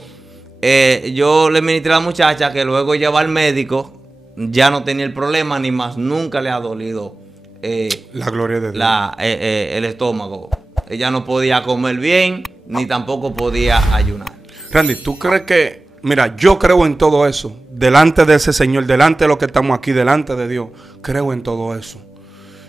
eh, yo le ministré a la muchacha que luego lleva al médico, ya no tenía el problema ni más, nunca le ha dolido eh, La gloria de Dios. la, el estómago. Ella no podía comer bien, ni tampoco podía ayunar. Randy, ¿tú crees que, mira, yo creo en todo eso, delante de ese Señor, delante de lo que estamos aquí, delante de Dios, creo en todo eso.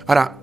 Ahora,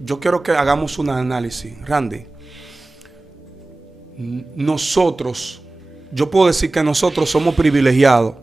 yo quiero que hagamos un análisis, Randy. Nosotros, yo puedo decir que nosotros somos privilegiados,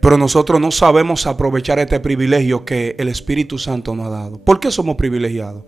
pero nosotros no sabemos aprovechar este privilegio que el Espíritu Santo nos ha dado. ¿Por qué somos privilegiados?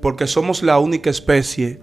Porque somos la única especie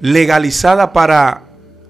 legalizada para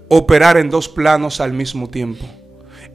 operar en dos planos al mismo tiempo.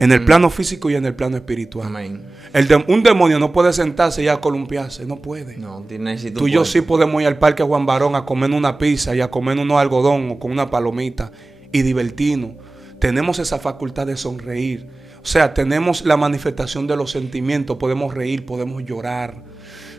En el plano físico y en el plano espiritual. Amén. El de- un demonio no puede sentarse y a columpiarse, no puede. No, tiene necesito Tú y yo sí podemos ir al parque Juan Barón a comer una pizza y a comer unos algodón o con una palomita y divertirnos. Tenemos esa facultad de sonreír. O sea, tenemos la manifestación de los sentimientos. Podemos reír, podemos llorar.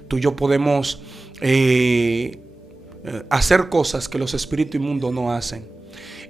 Tú y yo podemos eh, eh, hacer cosas que los espíritus inmundos no hacen.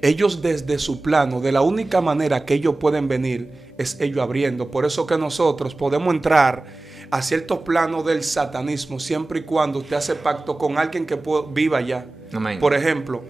Ellos desde su plano, de la única manera que ellos pueden venir es ellos abriendo. Por eso que nosotros podemos entrar a ciertos planos del satanismo siempre y cuando usted hace pacto con alguien que viva allá. Amén. Por ejemplo,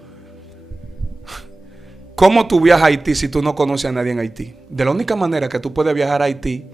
¿cómo tú viajas a Haití si tú no conoces a nadie en Haití? De la única manera que tú puedes viajar a Haití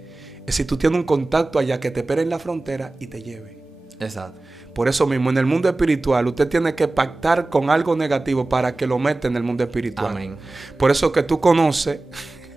es si tú tienes un contacto allá que te espere en la frontera y te lleve. Exacto. Por eso mismo, en el mundo espiritual, usted tiene que pactar con algo negativo para que lo meta en el mundo espiritual. Amén. Por eso que tú conoces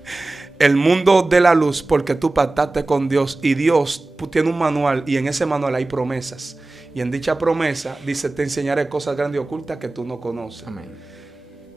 el mundo de la luz, porque tú pactaste con Dios y Dios tiene un manual y en ese manual hay promesas. Y en dicha promesa dice, te enseñaré cosas grandes y ocultas que tú no conoces. Amén.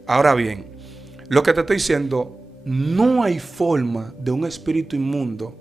Ahora bien, lo que te estoy diciendo, no hay forma de un espíritu inmundo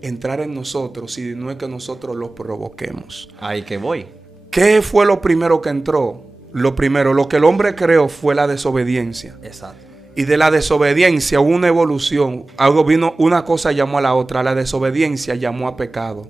entrar en nosotros si no es que nosotros lo provoquemos. Ahí que voy. ¿Qué fue lo primero que entró? Lo primero, lo que el hombre creó fue la desobediencia. Exacto. Y de la desobediencia hubo una evolución. Algo vino, una cosa llamó a la otra. La desobediencia llamó a pecado.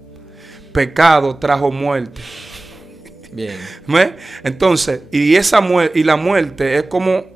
Pecado trajo muerte. Bien. ¿Ve? Entonces, y esa muerte, y la muerte es como,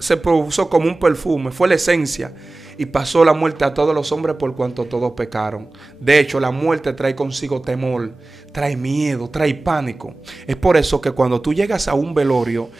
se produjo como un perfume, fue la esencia. Y pasó la muerte a todos los hombres por cuanto todos pecaron. De hecho, la muerte trae consigo temor, trae miedo, trae pánico. Es por eso que cuando tú llegas a un velorio,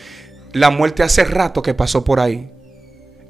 la muerte hace rato que pasó por ahí.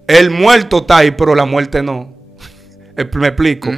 El muerto está ahí, pero la muerte no. Eh, Me explico.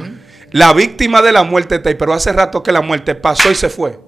La víctima de la muerte está ahí, pero hace rato que la muerte pasó y se fue.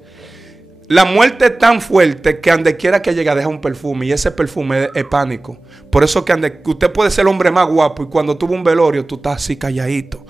La muerte es tan fuerte que donde quiera que llega deja un perfume y ese perfume es, pánico. Por eso que ande- usted puede ser el hombre más guapo y cuando tuvo un velorio tú estás así calladito,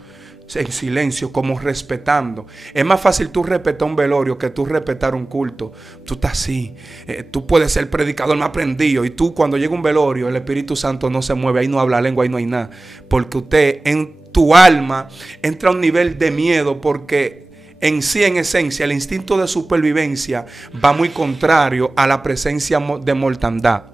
en silencio, como respetando. Es más fácil tú respetar un velorio que tú respetar un culto. Tú estás así. eh, tú puedes ser el predicador más prendido y tú cuando llega un velorio el Espíritu Santo no se mueve, ahí no habla lengua, ahí no hay nada. Porque usted en tu alma entra a un nivel de miedo porque en sí, en esencia, el instinto de supervivencia va muy contrario a la presencia de mortandad.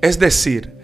Es decir,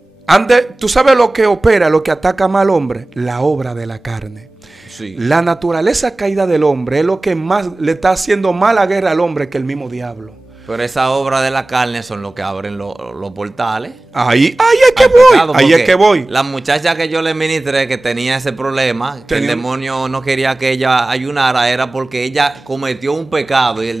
ande, tú sabes lo que opera, lo que ataca más al hombre, la obra de la carne. Sí. La naturaleza caída del hombre es lo que más le está haciendo mala guerra al hombre que el mismo diablo. Pero esa obra de la carne son los que abren lo- los portales. Ahí, ahí es que voy, ahí es que voy. La muchacha que yo le ministré que tenía ese problema, que el demonio no quería que ella ayunara, era porque ella cometió un pecado y el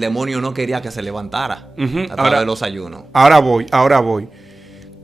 demonio no quería que se levantara a través ahora- de los ayunos. Ahora voy, ahora voy.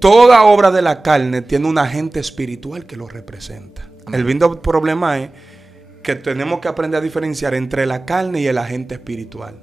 Toda obra de la carne tiene un agente espiritual que lo representa. El lindo problema es que tenemos que aprender a diferenciar entre la carne y el agente espiritual.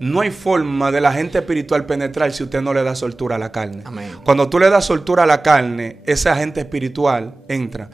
No hay forma del agente espiritual penetrar si usted no le da soltura a la carne. Amén. Cuando tú le das soltura a la carne, ese agente espiritual entra.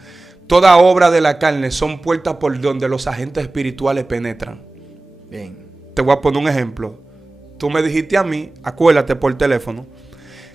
Toda obra de la carne son puertas por donde los agentes espirituales penetran. Bien. Te voy a poner un ejemplo. Tú me dijiste a mí, acuérdate por teléfono,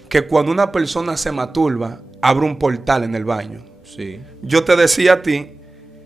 que cuando una persona se maturba, abre un portal en el baño. Sí. Yo te decía a ti,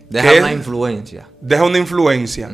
Deja una influencia. deja una influencia.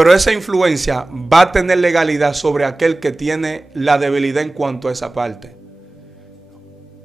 Pero esa influencia va a tener legalidad sobre aquel que tiene la debilidad en cuanto a esa parte.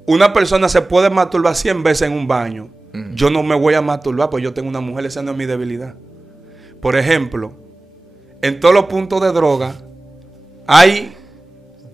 Una persona se puede masturbar 100 veces en un baño. Ujú. Yo no me voy a masturbar, pues yo tengo una mujer, esa no es mi debilidad. Por ejemplo, en todos los puntos de droga hay,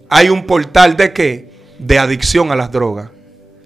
hay un portal de qué? De adicción a las drogas.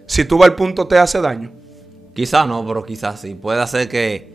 Si tú vas al punto te hace daño. Quizás no, pero quizás sí. Puede ser que,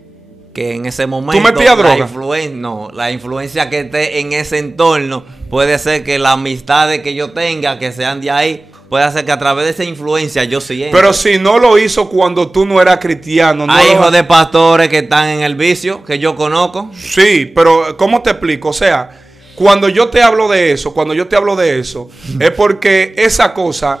que en ese momento. la droga? influen- no, la influencia que esté en ese entorno puede ser que las amistades que yo tenga, que sean de ahí, puede ser que a través de esa influencia yo sí entre. Pero si no lo hizo cuando tú no eras cristiano. No Hay lo- hijos de pastores que están en el vicio, que yo conozco. Sí, pero ¿cómo te explico? O sea, cuando yo te hablo de eso, cuando yo te hablo de eso, es porque esa cosa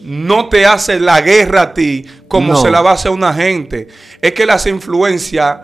no te hace la guerra a ti como No. se la va a hacer una gente. Es que las influencias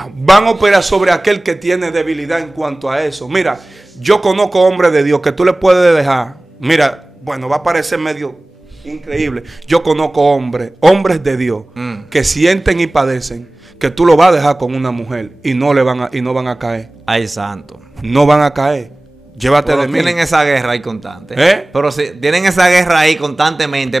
van a operar sobre aquel que tiene debilidad en cuanto a eso. Mira, yo conozco hombres de Dios que tú le puedes dejar. Mira, bueno, va a parecer medio increíble. Yo conozco hombres, hombres de Dios, Mm. que sienten y padecen que tú lo vas a dejar con una mujer y no le van a, y no van a caer. Ay, santo. No van a caer. Llévate Pero de mí. tienen esa guerra ahí constante. ¿Eh? Pero si tienen esa guerra ahí constantemente,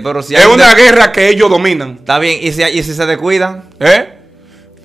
pero si hay es un una guerra que ellos dominan. Está bien, y si, y si se descuidan, ¿Eh?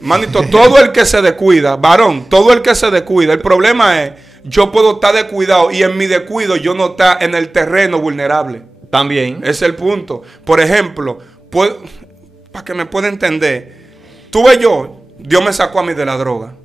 Manito, todo el que se descuida, varón, todo el que se descuida, el problema es, yo puedo estar descuidado y en mi descuido yo no estar en el terreno vulnerable. también. Es el punto. Por ejemplo, para que me pueda entender, tuve yo, Dios me sacó a mí de la droga.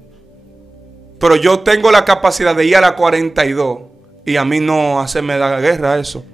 Pero yo tengo la capacidad de ir a la 42 y a mí no hacerme la guerra eso.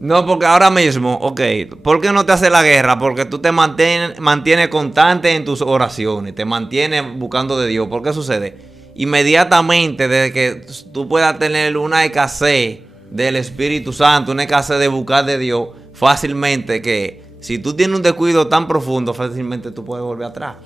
No, porque ahora mismo, ok, ¿por qué no te hace la guerra? Porque tú te mantienes, mantienes constante en tus oraciones, te mantienes buscando de Dios. ¿Por qué sucede? Inmediatamente, desde que tú puedas tener una escasez del Espíritu Santo, una escasez de buscar de Dios, fácilmente que si tú tienes un descuido tan profundo, fácilmente tú puedes volver atrás.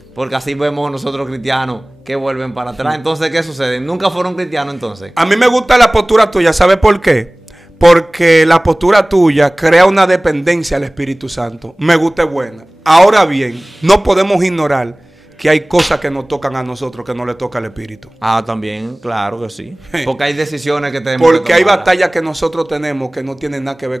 Porque así vemos nosotros cristianos que vuelven para atrás. Entonces, ¿qué sucede? Nunca fueron cristianos entonces. A mí me gusta la postura tuya, ¿sabes por qué? Porque la postura tuya crea una dependencia al Espíritu Santo. Me gusta buena. Ahora bien, no podemos ignorar que hay cosas que nos tocan a nosotros que no le toca al Espíritu. Ah, también, claro que sí. Porque hay decisiones que tenemos Porque que hay batallas que nosotros tenemos que no tienen nada que ver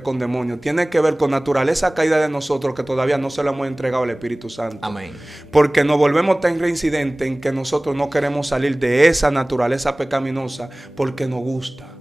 con demonios. Tienen que ver con naturaleza caída de nosotros que todavía no se la hemos entregado al Espíritu Santo. Amén. Porque nos volvemos tan reincidentes en que nosotros no queremos salir de esa naturaleza pecaminosa porque nos gusta.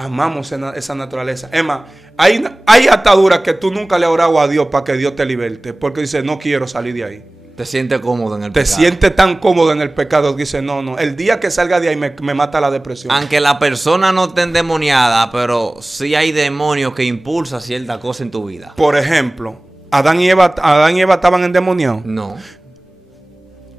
Amamos esa naturaleza. Emma, hay, hay ataduras que tú nunca le has orado a Dios para que Dios te liberte. Porque dice, no quiero salir de ahí. Te sientes cómodo en el Te pecado. sientes tan cómodo en el pecado que dice, no, no. El día que salga de ahí me, me mata la depresión. Aunque la persona no esté endemoniada, pero sí hay demonios que impulsan cierta cosa en tu vida. Por ejemplo, Adán y Eva, Adán y Eva estaban endemoniados. No,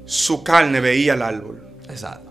Su carne veía el árbol. exacto.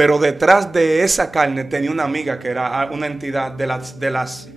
Pero detrás de esa carne tenía una amiga que era una entidad de las, de las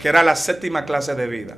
que era la séptima clase de vida.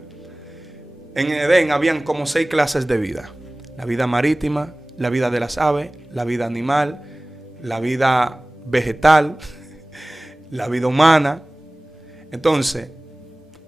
En Edén habían como seis clases de vida. La vida marítima, la vida de las aves, la vida animal, la vida vegetal, la vida humana. Entonces,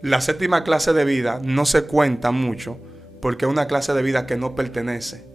la séptima clase de vida no se cuenta mucho porque es una clase de vida que no pertenece.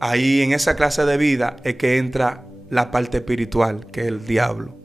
Ahí en esa clase de vida es que entra la parte espiritual, que es el diablo.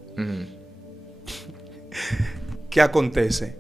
¿Qué acontece?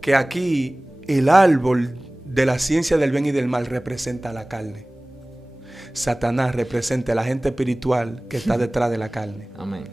Que aquí el árbol de la ciencia del bien y del mal representa la carne. Satanás representa a la gente espiritual que está detrás de la carne. Amén.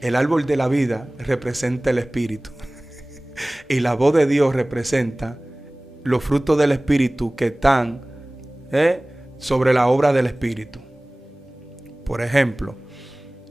El árbol de la vida representa el espíritu. y la voz de Dios representa los frutos del espíritu que están ¿eh? sobre la obra del espíritu. Por ejemplo,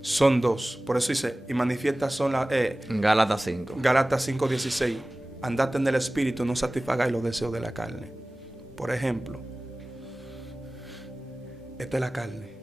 son dos. Por eso dice, y manifiesta son las... Eh, Gálatas 5. Gálatas 5, 16. Andate en el espíritu, no satisfagáis los deseos de la carne. Por ejemplo, esta es la carne.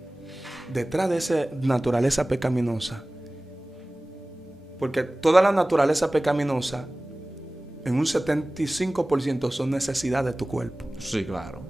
Detrás de esa naturaleza pecaminosa, porque toda la naturaleza pecaminosa, en un 75% son necesidades de tu cuerpo. Sí, claro.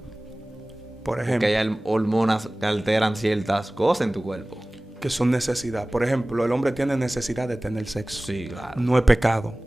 Por ejemplo. Porque hay hormonas que alteran ciertas cosas en tu cuerpo. Que son necesidad. Por ejemplo, el hombre tiene necesidad de tener sexo. Sí, claro. No es pecado.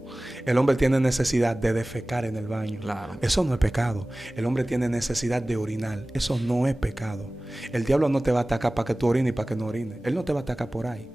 El hombre tiene necesidad de defecar en el baño. Claro. Eso no es pecado. El hombre tiene necesidad de orinar. Eso no es pecado. El diablo no te va a atacar para que tú orines y para que no orines. Él no te va a atacar por ahí.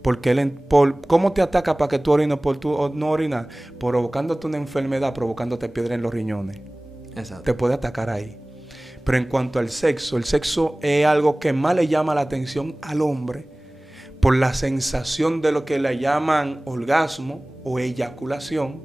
Porque él, por, ¿cómo te ataca para que tú orines por tu no orinar? Provocándote una enfermedad, provocándote piedra en los riñones. Exacto. Te puede atacar ahí. Pero en cuanto al sexo, el sexo es algo que más le llama la atención al hombre por la sensación de lo que le llaman orgasmo o eyaculación,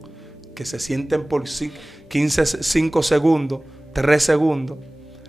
que se sienten por 15, 5 segundos, 3 segundos,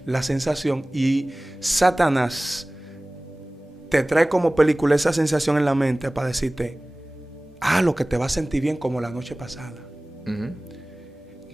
la sensación. Y Satanás te trae como película esa sensación en la mente para decirte, ah, lo que te va a sentir bien como la noche pasada.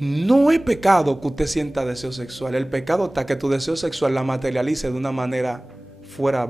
No es pecado que usted sienta deseo sexual. El pecado está que tu deseo sexual la materialice de una manera fuera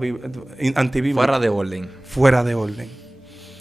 antibíblica. Fuera de orden. Fuera de orden.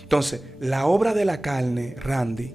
Entonces, la obra de la carne, Randy,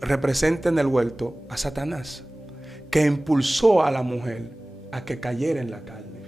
representa en el huerto a Satanás, que impulsó a la mujer a que cayera en la carne.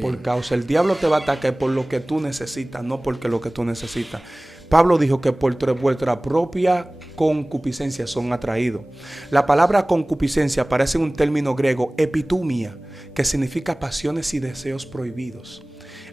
Por causa, el diablo te va a atacar por lo que tú necesitas, no porque lo que tú necesitas. Pablo dijo que por vuestra propia concupiscencia son atraídos. La palabra concupiscencia aparece en un término griego, epitumia, que significa pasiones y deseos prohibidos.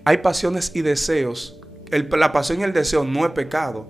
Hay pasiones y deseos. la pasión y el deseo no es pecado.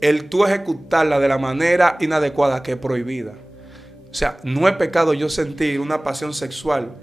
El tú ejecutarla de la manera inadecuada que es prohibida. O sea, no es pecado yo sentir una pasión sexual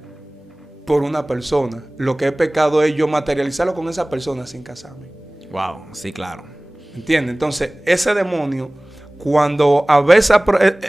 por una persona. Lo que es pecado es yo materializarlo con esa persona sin casarme. Wow, sí, claro. ¿Entiendes? Entonces, ese demonio, cuando a veces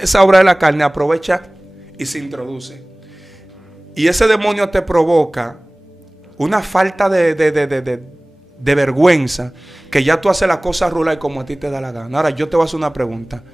esa obra de la carne aprovecha y se introduce. Y ese demonio te provoca una falta de, de, vergüenza que ya tú haces la cosa rula y como a ti te da la gana. Ahora, yo te voy a hacer una pregunta.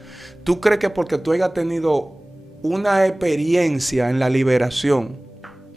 ¿Tú crees que porque tú hayas tenido una experiencia en la liberación,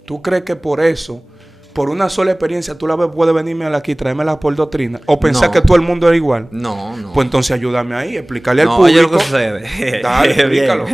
tú crees que por eso, por una sola experiencia, tú la puedes venirme aquí y traérmela por doctrina? ¿O pensar que todo el mundo es igual? No, no. Pues entonces ayúdame ahí, explícale al público. lo que sucede. Dale, explícalo.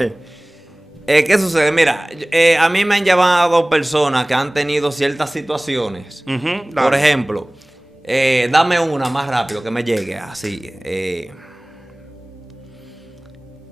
Eh, ¿Qué sucede? Mira, eh, a mí me han llamado personas que han tenido ciertas situaciones. Por ejemplo, eh, dame una más rápido que me llegue así.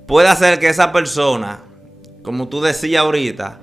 puede ser que esa persona, como tú decías ahorita,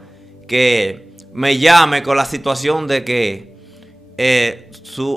que me llame con la situación de que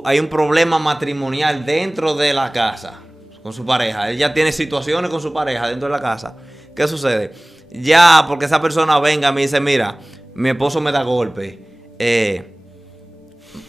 hay un problema matrimonial dentro de la casa con su pareja. Él ya tiene situaciones con su pareja dentro de la casa. ¿Qué sucede? ya porque esa persona venga y me dice, mira, mi esposo me da golpe, eh,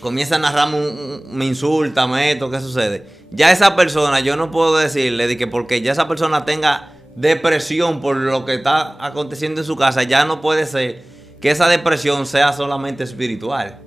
comienza a narrarme, me insulta, me esto, ¿qué sucede? Ya esa persona, yo no puedo decirle de que porque ya esa persona tenga depresión por lo que está aconteciendo en su casa, ya no puede ser que esa depresión sea solamente espiritual.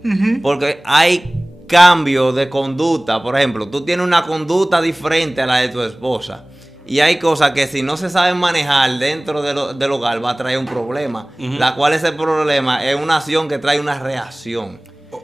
Porque hay cambio de conducta. Por ejemplo, tú tienes una conducta diferente a la de tu esposa. Y hay cosas que si no se saben manejar dentro del hogar va a traer un problema. La cual ese problema es una acción que trae una reacción.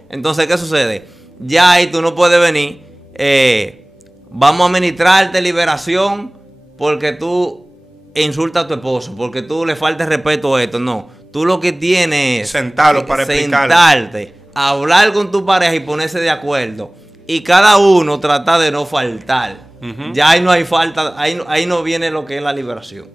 Entonces, ¿qué sucede? Ya ahí tú no puedes venir eh, vamos a administrarte liberación porque tú insultas a tu esposo, porque tú le faltas respeto a esto. No, tú lo que tienes es Sentarlo para sentarte, hablar con tu pareja y ponerse de acuerdo. Y cada uno trata de no faltar. Ya ahí no hay falta, ahí, no- ahí no viene lo que es la liberación.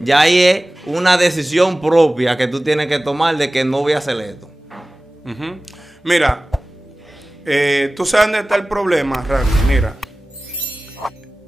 Ya ahí es una decisión propia que tú tienes que tomar de que no voy a hacer esto. Mira, eh, tú sabes dónde está el problema, Randy. Mira,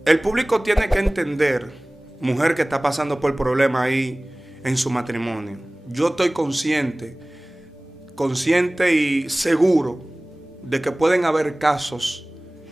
el público tiene que entender, mujer que está pasando por problemas ahí en su matrimonio. Yo estoy consciente, consciente y seguro de que pueden haber casos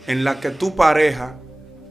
en la que tu pareja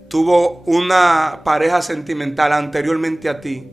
tuvo una pareja sentimental anteriormente a ti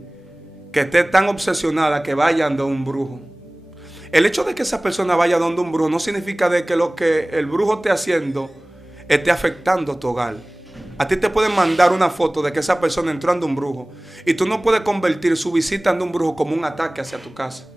que esté tan obsesionada que vayan de un brujo. El hecho de que esa persona vaya donde un brujo no significa de que lo que el brujo esté haciendo esté afectando tu hogar. A ti te pueden mandar una foto de que esa persona entró ante un brujo y tú no puedes convertir su visita ante un brujo como un ataque hacia tu casa.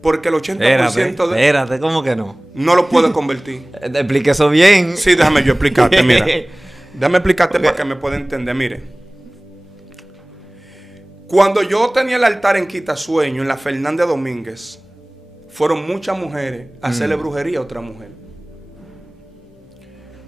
Porque el 80% Espérate, de... espérate, ¿cómo que no? No lo puedes convertir. Eh, Explique eso bien. Sí, déjame yo explicarte, mira. Déjame explicarte para que me pueda entender. Mire. Cuando yo tenía el altar en Quitasueño, en la Fernández Domínguez, fueron muchas mujeres a hacerle brujería a otra mujer.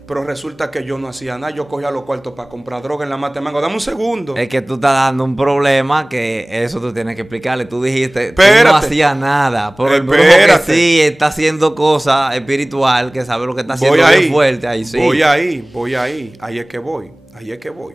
Pero resulta que yo no hacía nada. Yo cogía los cuartos para comprar droga en la Matemango. Dame un segundo. Es que tú estás dando un problema que eso tú tienes que explicarle. Tú dijiste, tú Espérate. no hacías nada. Pero el brujo que Espérate. sí está haciendo cosas espiritual, que sabe lo que está haciendo voy bien ahí. fuerte, ahí sí. Voy ahí, voy ahí. Ahí es que voy. Ahí es que voy.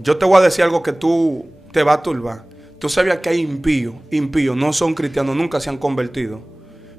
Yo te voy a decir algo que tú te va a turbar. Tú sabías que hay impíos, impíos, no son cristianos, nunca se han convertido.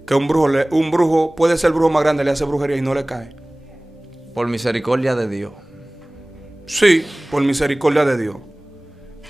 Que un brujo, le- un brujo puede ser el brujo más grande, le hace brujería y no le cae. Por misericordia de Dios. Sí, por misericordia de Dios.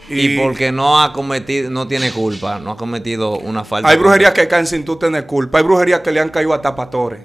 Y, porque no ha cometido, no tiene culpa, no ha cometido una falta. hay brujerías que caen sin tú tener culpa. Hay brujerías que le han caído a tapatores.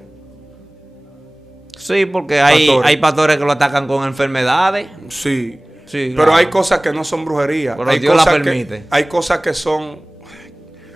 Sí, porque hay, Pastores. hay pastores que lo atacan con enfermedades. Sí. Sí, Pero claro. hay cosas que no son brujería. Pero hay Dios la cosas que- permite. hay cosas que son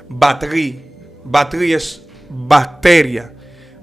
batrí. Batrí es bacteria.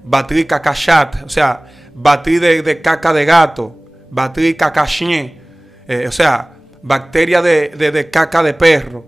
Batrí cacachat. O sea, batrí de, de caca de gato. Batrí cacachñé. Eh, o sea, bacteria de, de- de caca de perro.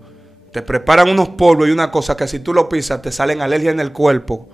Te preparan unos polvos y una cosa que si tú lo pisas te salen alergias en el cuerpo.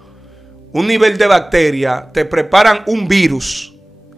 Un nivel de bacteria. Te preparan un virus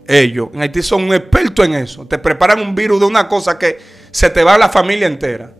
ellos en Haití son un experto en eso. Te preparan un virus de una cosa que se te va a la familia entera.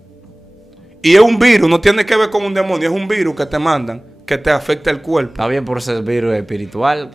Y es un virus, no tiene que ver con un demonio, es un virus que te mandan que te afecta el cuerpo. Está bien por ese virus espiritual.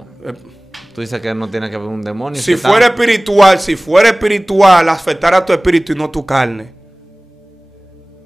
Tú dices que no tiene que ver un demonio. Si está- fuera espiritual, si fuera espiritual, afectar a tu espíritu y no tu carne.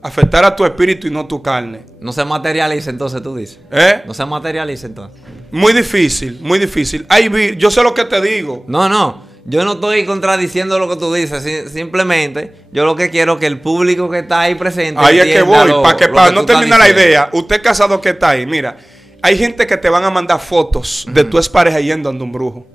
Afectar a tu espíritu y no tu carne. No se materializa entonces, tú dices. ¿Eh? No se materializa entonces. Muy difícil, muy difícil. Hay vi- yo sé lo que te digo. No, no. Yo no estoy contradiciendo lo que tú dices. si- simplemente, yo lo que quiero es que el público que está ahí presente. Ahí es que voy, para que, para no terminar la idea. Usted casado que está ahí, mira, hay gente que te van a mandar fotos de tu expareja yendo ante un brujo.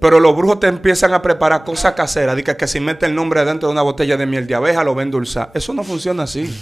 Pero los brujos te empiezan a preparar cosas caseras. Dice que si mete el nombre dentro de una botella de miel de abeja, lo ven dulzar. Eso no funciona así.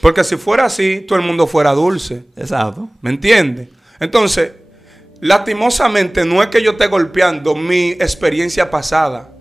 Porque si fuera así, todo el mundo fuera dulce. Exacto. ¿Me entiendes? Entonces, lastimosamente no es que yo esté golpeando mi experiencia pasada.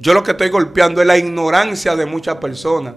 Yo lo que estoy golpeando es la ignorancia de muchas personas.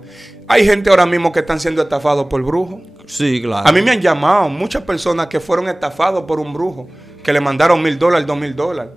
Hay gente ahora mismo que están siendo estafados por brujos. Sí, claro. A mí me han llamado muchas personas que fueron estafados por un brujo, que le mandaron mil dólares, dos mil dólares.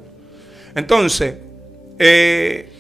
Entonces, eh,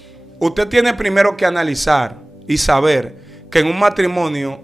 usted tiene primero que analizar y saber que en un matrimonio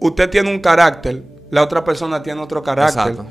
usted tiene un carácter, la otra persona tiene otro carácter. Exacto.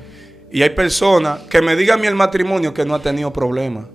Y hay personas que me digan mí el matrimonio que no ha tenido problemas.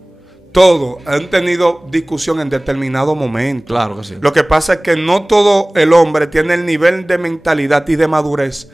Todos han tenido discusión en determinado momento. Claro que sí. Lo que pasa es que no todo el hombre tiene el nivel de mentalidad y de madurez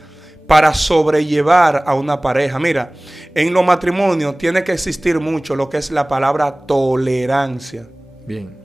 para sobrellevar a una pareja. Mira, en los matrimonios tiene que existir mucho lo que es la palabra tolerancia. Bien.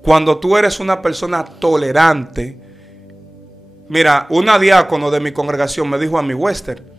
Cuando tú eres una persona tolerante, mira, una diácono de mi congregación me dijo a mi Wester,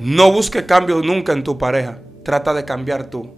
no busque cambios nunca en tu pareja, trata de cambiar tú,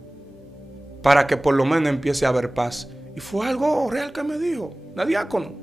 para que por lo menos empiece a haber paz. Y fue algo real que me dijo, una diácono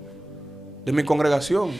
de mi congregación.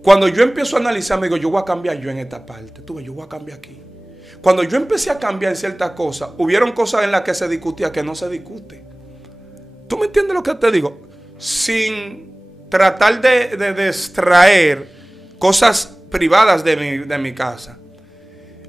Cuando yo empiezo a analizar, me digo, yo voy a cambiar yo en esta parte, tú ves, yo voy a cambiar aquí. Cuando yo empecé a cambiar ciertas cosas, hubieron cosas en las que se discutía que no se discute. ¿Tú me entiendes lo que te digo? Sin tratar de, extraer cosas privadas de mi casa.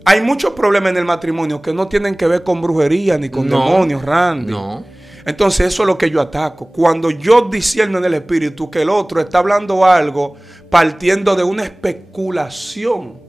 Hay muchos problemas en el matrimonio que no tienen que ver con brujería ni con demonios, Randy. No. Entonces eso es lo que yo ataco. Cuando yo disierno en el espíritu que el otro está hablando algo partiendo de una especulación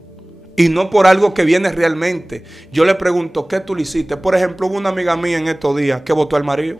y no por algo que viene realmente. Yo le pregunto, ¿qué tú le hiciste? Por ejemplo, hubo una amiga mía en estos días que votó al marido.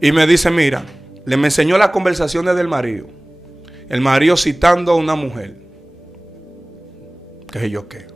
Y me dice, mira, le me enseñó las conversaciones del marido. El marido citando a una mujer. ¿Qué sé yo qué?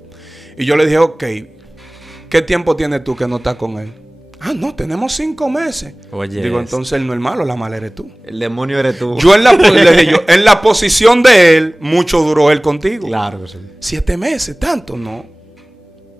Y yo le dije, ok, ¿qué tiempo tienes tú que no estás con él? Ah, no, tenemos cinco meses. Oye. Digo, entonces él no es malo, la mala eres tú. El demonio eres tú. Yo en la, en la posición de él, mucho duró él contigo. Claro que sí. Siete meses, tanto, no.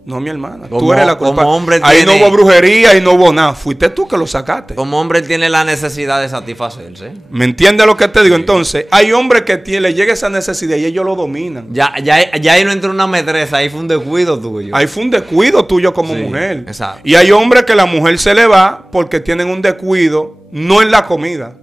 No, mi hermana. tú eres la culpable. hombre Ahí no hubo brujería y no hubo nada. Fuiste tú que lo sacaste. Como hombre tiene la necesidad de satisfacerse. ¿Me entiendes lo que te digo? Entonces, hay hombres que tiene, le llega esa necesidad y ellos lo dominan. Ya, ya, ya ahí no entró una medresa, ahí fue un descuido tuyo. Ahí fue un descuido tuyo como mujer. Exacto. Y hay hombres que la mujer se le va porque tienen un descuido, no en la comida.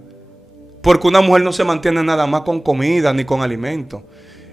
Porque una mujer no se mantiene nada más con comida ni con alimento.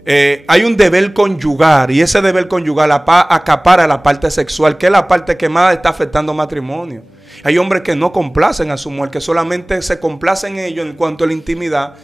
Eh, hay un deber conyugar y ese deber conyugar acapara la parte sexual, que es la parte que más está afectando matrimonio. Hay hombres que no complacen a su mujer, que solamente se complacen ellos en cuanto a la intimidad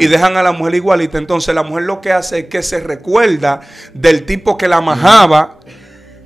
y dejan a la mujer igualita. Entonces la mujer lo que hace es que se recuerda del tipo que la majaba,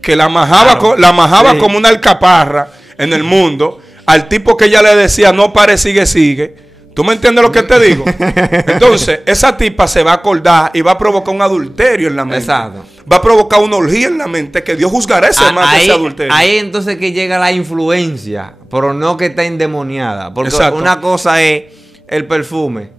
que la majaba, la majaba como una alcaparra en el mundo, al tipo que ella le decía no pare, sigue, sigue ¿Tú me entiendes lo que te digo? Entonces, esa tipa se va a acordar y va a provocar un adulterio en la mente. Exacto. Va a provocar una orgía en la mente que Dios juzgará ese, más ahí, ese adulterio. Ahí entonces que llega la influencia, pero no que está endemoniada. Porque una cosa es el perfume.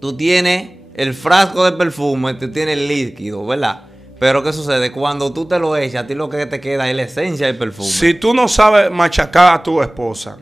Tú tienes el frasco de perfume, tú tienes el líquido, ¿verdad? Pero ¿qué sucede? Cuando tú te lo echas, a ti lo que te queda es la esencia del perfume. Si tú no sabes machacar a tu esposa,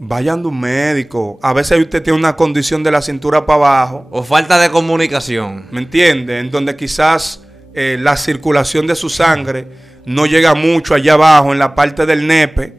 Vayan de un médico. A veces usted tiene una condición de la cintura para abajo. O falta de comunicación. ¿Me entiende? En donde quizás eh, la circulación de su sangre no llega mucho allá abajo, en la parte del nepe.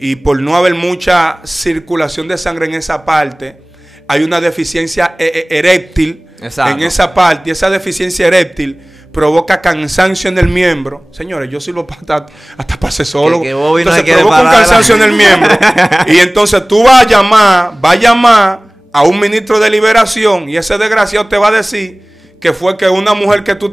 Y por no haber mucha circulación de sangre en esa parte, hay una deficiencia eh, eh, eréctil en esa parte. Y esa deficiencia eréctil provoca cansancio en el miembro. Señores, yo sirvo para, hasta para solo. entonces provoca un cansancio en el miembro. y entonces tú vas a llamar, vas a llamar a un ministro de liberación y ese desgraciado te va a decir que fue que una mujer que tú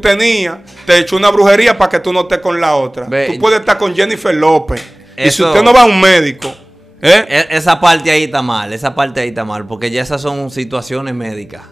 tenías te echó una brujería para que tú no estés con la otra. tú puedes estar con Jennifer López. y si usted no va a un médico, ¿eh? E, esa parte ahí está mal, esa parte ahí está mal, porque ya esas son situaciones médicas.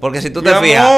Porque si tú te fijas,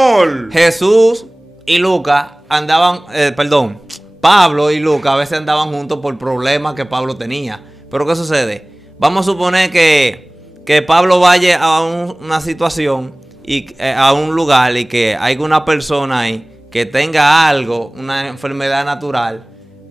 Jesús y Lucas andaban, eh, perdón, Pablo y Lucas a veces andaban juntos por problemas que Pablo tenía. Pero ¿qué sucede? Vamos a suponer que, que Pablo vaya a una situación y eh, a un lugar y que hay una persona ahí que tenga algo, una enfermedad natural.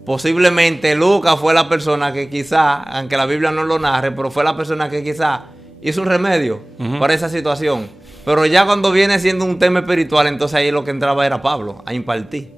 Posiblemente Lucas fue la persona que quizá, aunque la Biblia no lo narre, pero fue la persona que quizá hizo un remedio para esa situación. Pero ya cuando viene siendo un tema espiritual, entonces ahí lo que entraba era Pablo, a impartir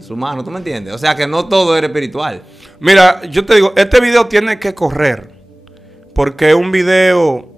su mano, ¿tú me entiendes? O sea que no todo era espiritual. Mira, yo te digo, este video tiene que correr, porque es un video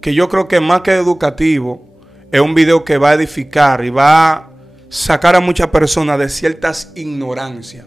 que yo creo que más que educativo, es un video que va a edificar y va a sacar a muchas personas de ciertas ignorancias.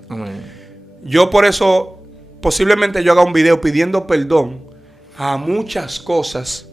Yo por eso, posiblemente yo haga un video pidiendo perdón a muchas cosas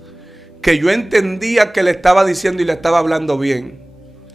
que yo entendía que le estaba diciendo y le estaba hablando bien,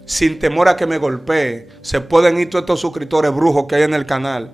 sin temor a que me golpee. Se pueden ir todos estos suscriptores brujos que hay en el canal.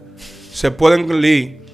Se pueden ir.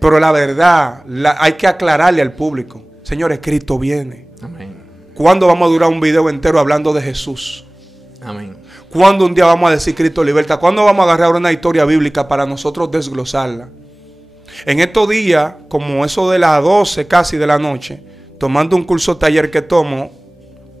Pero la verdad, hay que aclararle al público. Señores, Cristo viene. Amén. ¿Cuándo vamos a durar un video entero hablando de Jesús? Amén. ¿Cuándo un día vamos a decir Cristo libertad? ¿Cuándo vamos a agarrar una historia bíblica para nosotros desglosarla? En estos días, como eso de las 12 casi de la noche, tomando un curso taller que tomo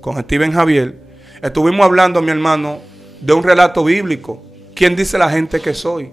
con Steven Javier, estuvimos hablando, mi hermano, de un relato bíblico. ¿Quién dice la gente que soy?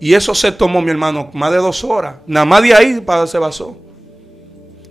Y eso se tomó, mi hermano, más de dos horas. Nada más de ahí para se basó.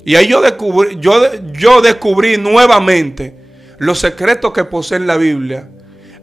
Y ahí yo descubrí, yo, yo descubrí nuevamente los secretos que posee en la Biblia.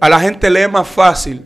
A la gente le es más fácil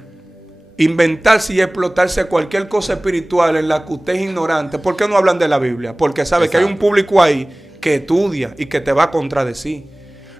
inventarse y explotarse cualquier cosa espiritual en la que usted es ignorante. ¿Por qué no hablan de la Biblia? Porque sabe que hay un público ahí que estudia y que te va a contradecir.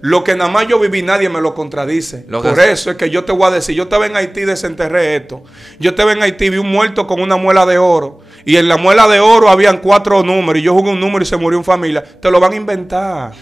Lo que nada más yo viví, nadie me lo contradice. Lo Por es- eso es que yo te voy a decir, yo estaba en Haití, desenterré esto. Yo estaba en Haití, vi un muerto con una muela de oro. Y en la muela de oro habían cuatro números. Y yo jugué un número y se murió un familia. Te lo van a inventar.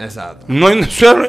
Exacto. No,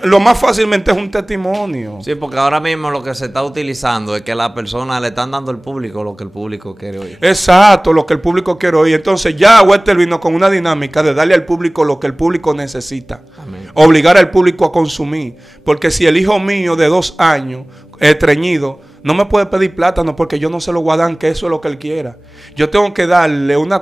lo más fácilmente es un testimonio. Sí, porque ahora mismo lo que se está utilizando es que las personas le están dando al público lo que el público quiere oír. Exacto, lo que el público quiere oír. Entonces ya Wester vino con una dinámica de darle al público lo que el público necesita. Amén. Obligar al público a consumir. Porque si el hijo mío de dos años, estreñido, no me puede pedir plátano porque yo no se lo dar, que eso es lo que él quiera. Yo tengo que darle una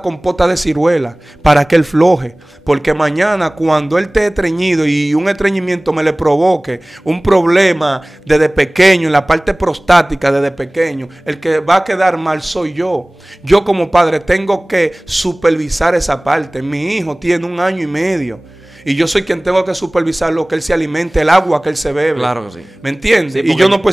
compota de ciruela para que él floje. Porque mañana cuando él esté estreñido y un estreñimiento me le provoque un problema desde pequeño, en la parte prostática desde pequeño, el que va a quedar mal soy yo. Yo como padre tengo que supervisar esa parte. Mi hijo tiene un año y medio. Y yo soy quien tengo que supervisar lo que él se alimente, el agua que él se bebe. Claro que sí. ¿Me entiendes? Sí, y yo no puedo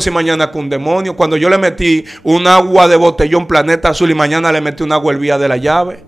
decir mañana con un demonio. Cuando yo le metí un agua de botellón planeta azul y mañana le metí un agua el vía de la llave.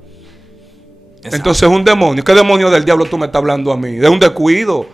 Exacto. Entonces es un demonio. ¿Qué demonio del diablo tú me estás hablando a mí? De un descuido.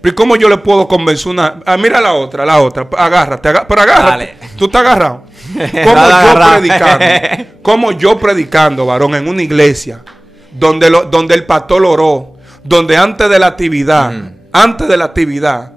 ¿Pero cómo yo le puedo convencer una... Ah, mira la otra, la otra. Agárrate, aga- pero agárrate. Dale. Tú estás agarrado. Como yo predicando. Como yo predicando, varón, en una iglesia. Donde, lo- donde el pastor oró. Donde antes de la actividad, antes de la actividad,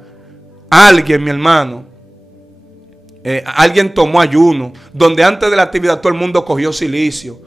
alguien, mi hermano, eh, alguien tomó ayuno, donde antes de la actividad todo el mundo cogió silicio.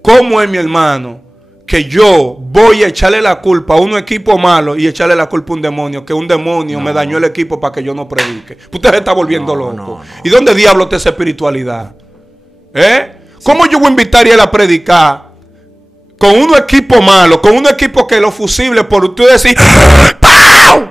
¿Cómo es mi hermano que yo voy a echarle la culpa a un equipo malo y echarle la culpa a un demonio? Que un demonio me dañó el equipo para que yo no predique. Usted se está volviendo No, loco. no. ¿Y dónde diablo está esa espiritualidad? ¿Eh? ¿Cómo yo voy a invitar a él a predicar con un equipo malo, con un equipo que los fusibles, por usted decir, ¡Pau!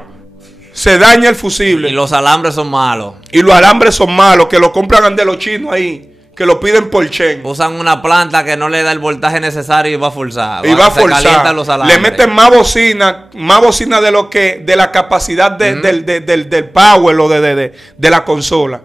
se daña el fusible? Y los alambres son malos. Y los alambres son malos, que lo compran de los chinos ahí, que lo piden por chen. Usan una planta que no le da el voltaje necesario y va a forzar. Y va a forzar. los Le meten más bocina, más bocina de lo que, de la capacidad de- del, de- del, del power o de, de, de- de la consola.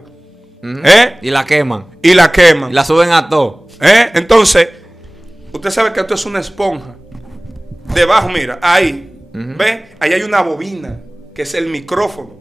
¿Eh? Y la queman. Y la queman. Y la suben a todo. ¿Eh? Entonces, usted sabe que esto es una esponja. Debajo, mira, ahí. ¿Ve? Ahí hay una bobina, que es el micrófono.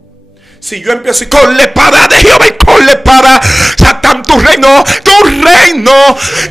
Si yo empiezo y con la espada de Jehová y con la espada, Satán, tu reino, tu reino,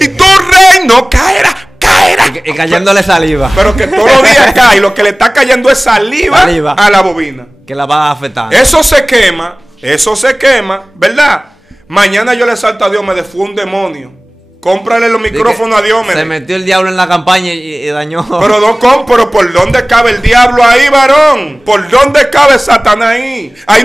y tu reino caerá, caerá. Y, y cayéndole saliva. Pero que todos los días cae, lo que le está cayendo es saliva, Saliva. a la bobina. que la va afectando. Eso se quema, eso se quema, ¿verdad? Mañana yo le salto a Dios, me fue un demonio. Cómprale los micrófonos a Dios, Se metió el diablo en la campaña y, y dañó. Pero, no, com- pero ¿por dónde cabe el diablo ahí, varón? ¿Por dónde cabe Satanás ahí? Ahí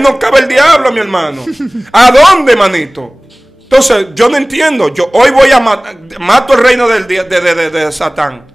no cabe el diablo, mi hermano. ¿A dónde, manito? Entonces, yo no entiendo. Yo hoy voy a matar, mato el reino del, de, de- de- de Satán.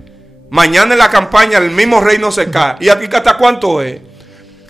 Mañana en la campaña el mismo reino se cae. ¿Y aquí hasta cuánto es?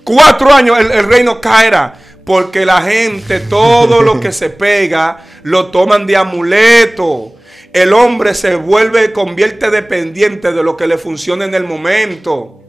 Cuatro años el, el reino caerá. Porque la gente, todo lo que se pega, lo toman de amuleto. El hombre se vuelve, convierte dependiente de lo que le funciona en el momento.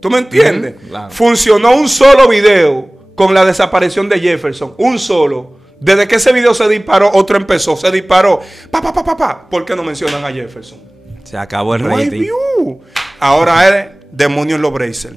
¿Tú me entiendes? Claro. Funcionó un solo video con la desaparición de Jefferson. Un solo. Desde que ese video se disparó, otro empezó. Se disparó. Pa, pa, pa, pa, pa. ¿Por qué no mencionan a Jefferson? Se acabó el No hay rating. view. Ahora es demonio en los braces.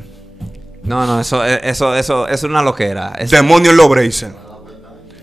No, no, eso, eso, eso, es una loquera. Eso- Demonio en los braces.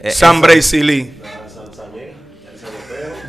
eh, San eso- Bracelee.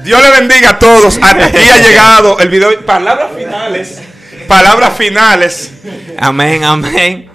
Dios le bendiga a todos. Hasta aquí ha llegado el video. Palabras finales. Palabras finales. Amén, amén.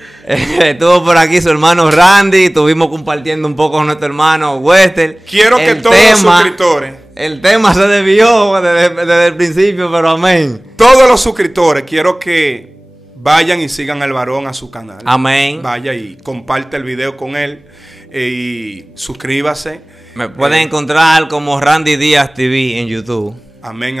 Eh, Estuvo por aquí su hermano Randy. Estuvimos compartiendo un poco con nuestro hermano Wester. Quiero que todos los suscriptores, El tema se desvió desde, desde el principio, pero amén. todos los suscriptores, quiero que vayan y sigan al varón a su canal. Amén. Vaya y comparte el video con él eh, y suscríbase. Me pueden Eh, encontrar como Randy Díaz TV en YouTube. Amén,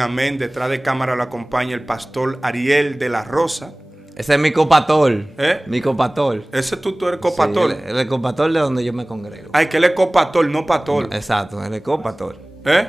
amén. Detrás de cámara lo acompaña el pastor Ariel de la Rosa. Ese es mi copator. ¿Eh? Mi copator. Ese tú, tú eres copator. Sí, el, el copator de donde yo me congrego. Ay, que él es copator, no pastor. Exacto, el copator. ¿Eh?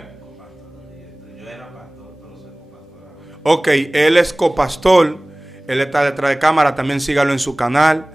Ok, él es copastor. Él está detrás de cámara. También sígalo en su canal.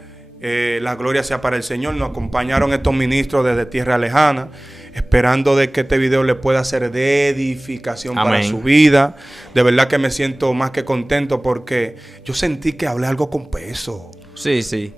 Eh, la gloria sea para el Señor. Nos acompañaron estos ministros desde tierra lejana, esperando de que este video le pueda ser de edificación para su vida. De verdad que me siento más que contento porque yo sentí que hablé algo con peso. Sí, sí.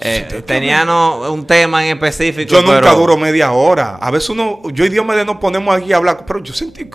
Eh, teníamos un tema en específico. Yo nunca pero- duro media hora. A veces uno, yo y Diomedes nos ponemos aquí a hablar, pero yo sentí.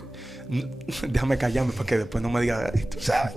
Déjame callarme para que después no me diga esto, ¿sabes?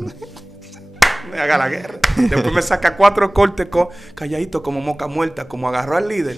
Me haga la guerra. Después me saca cuatro cortes co- calladito como moca muerta, como agarró al líder.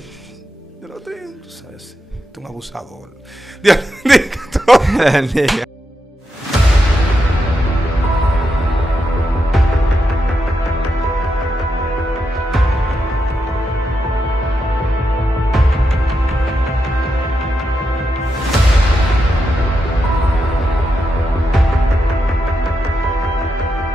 Yo no te, tú sabes, tú un abusador. Dios.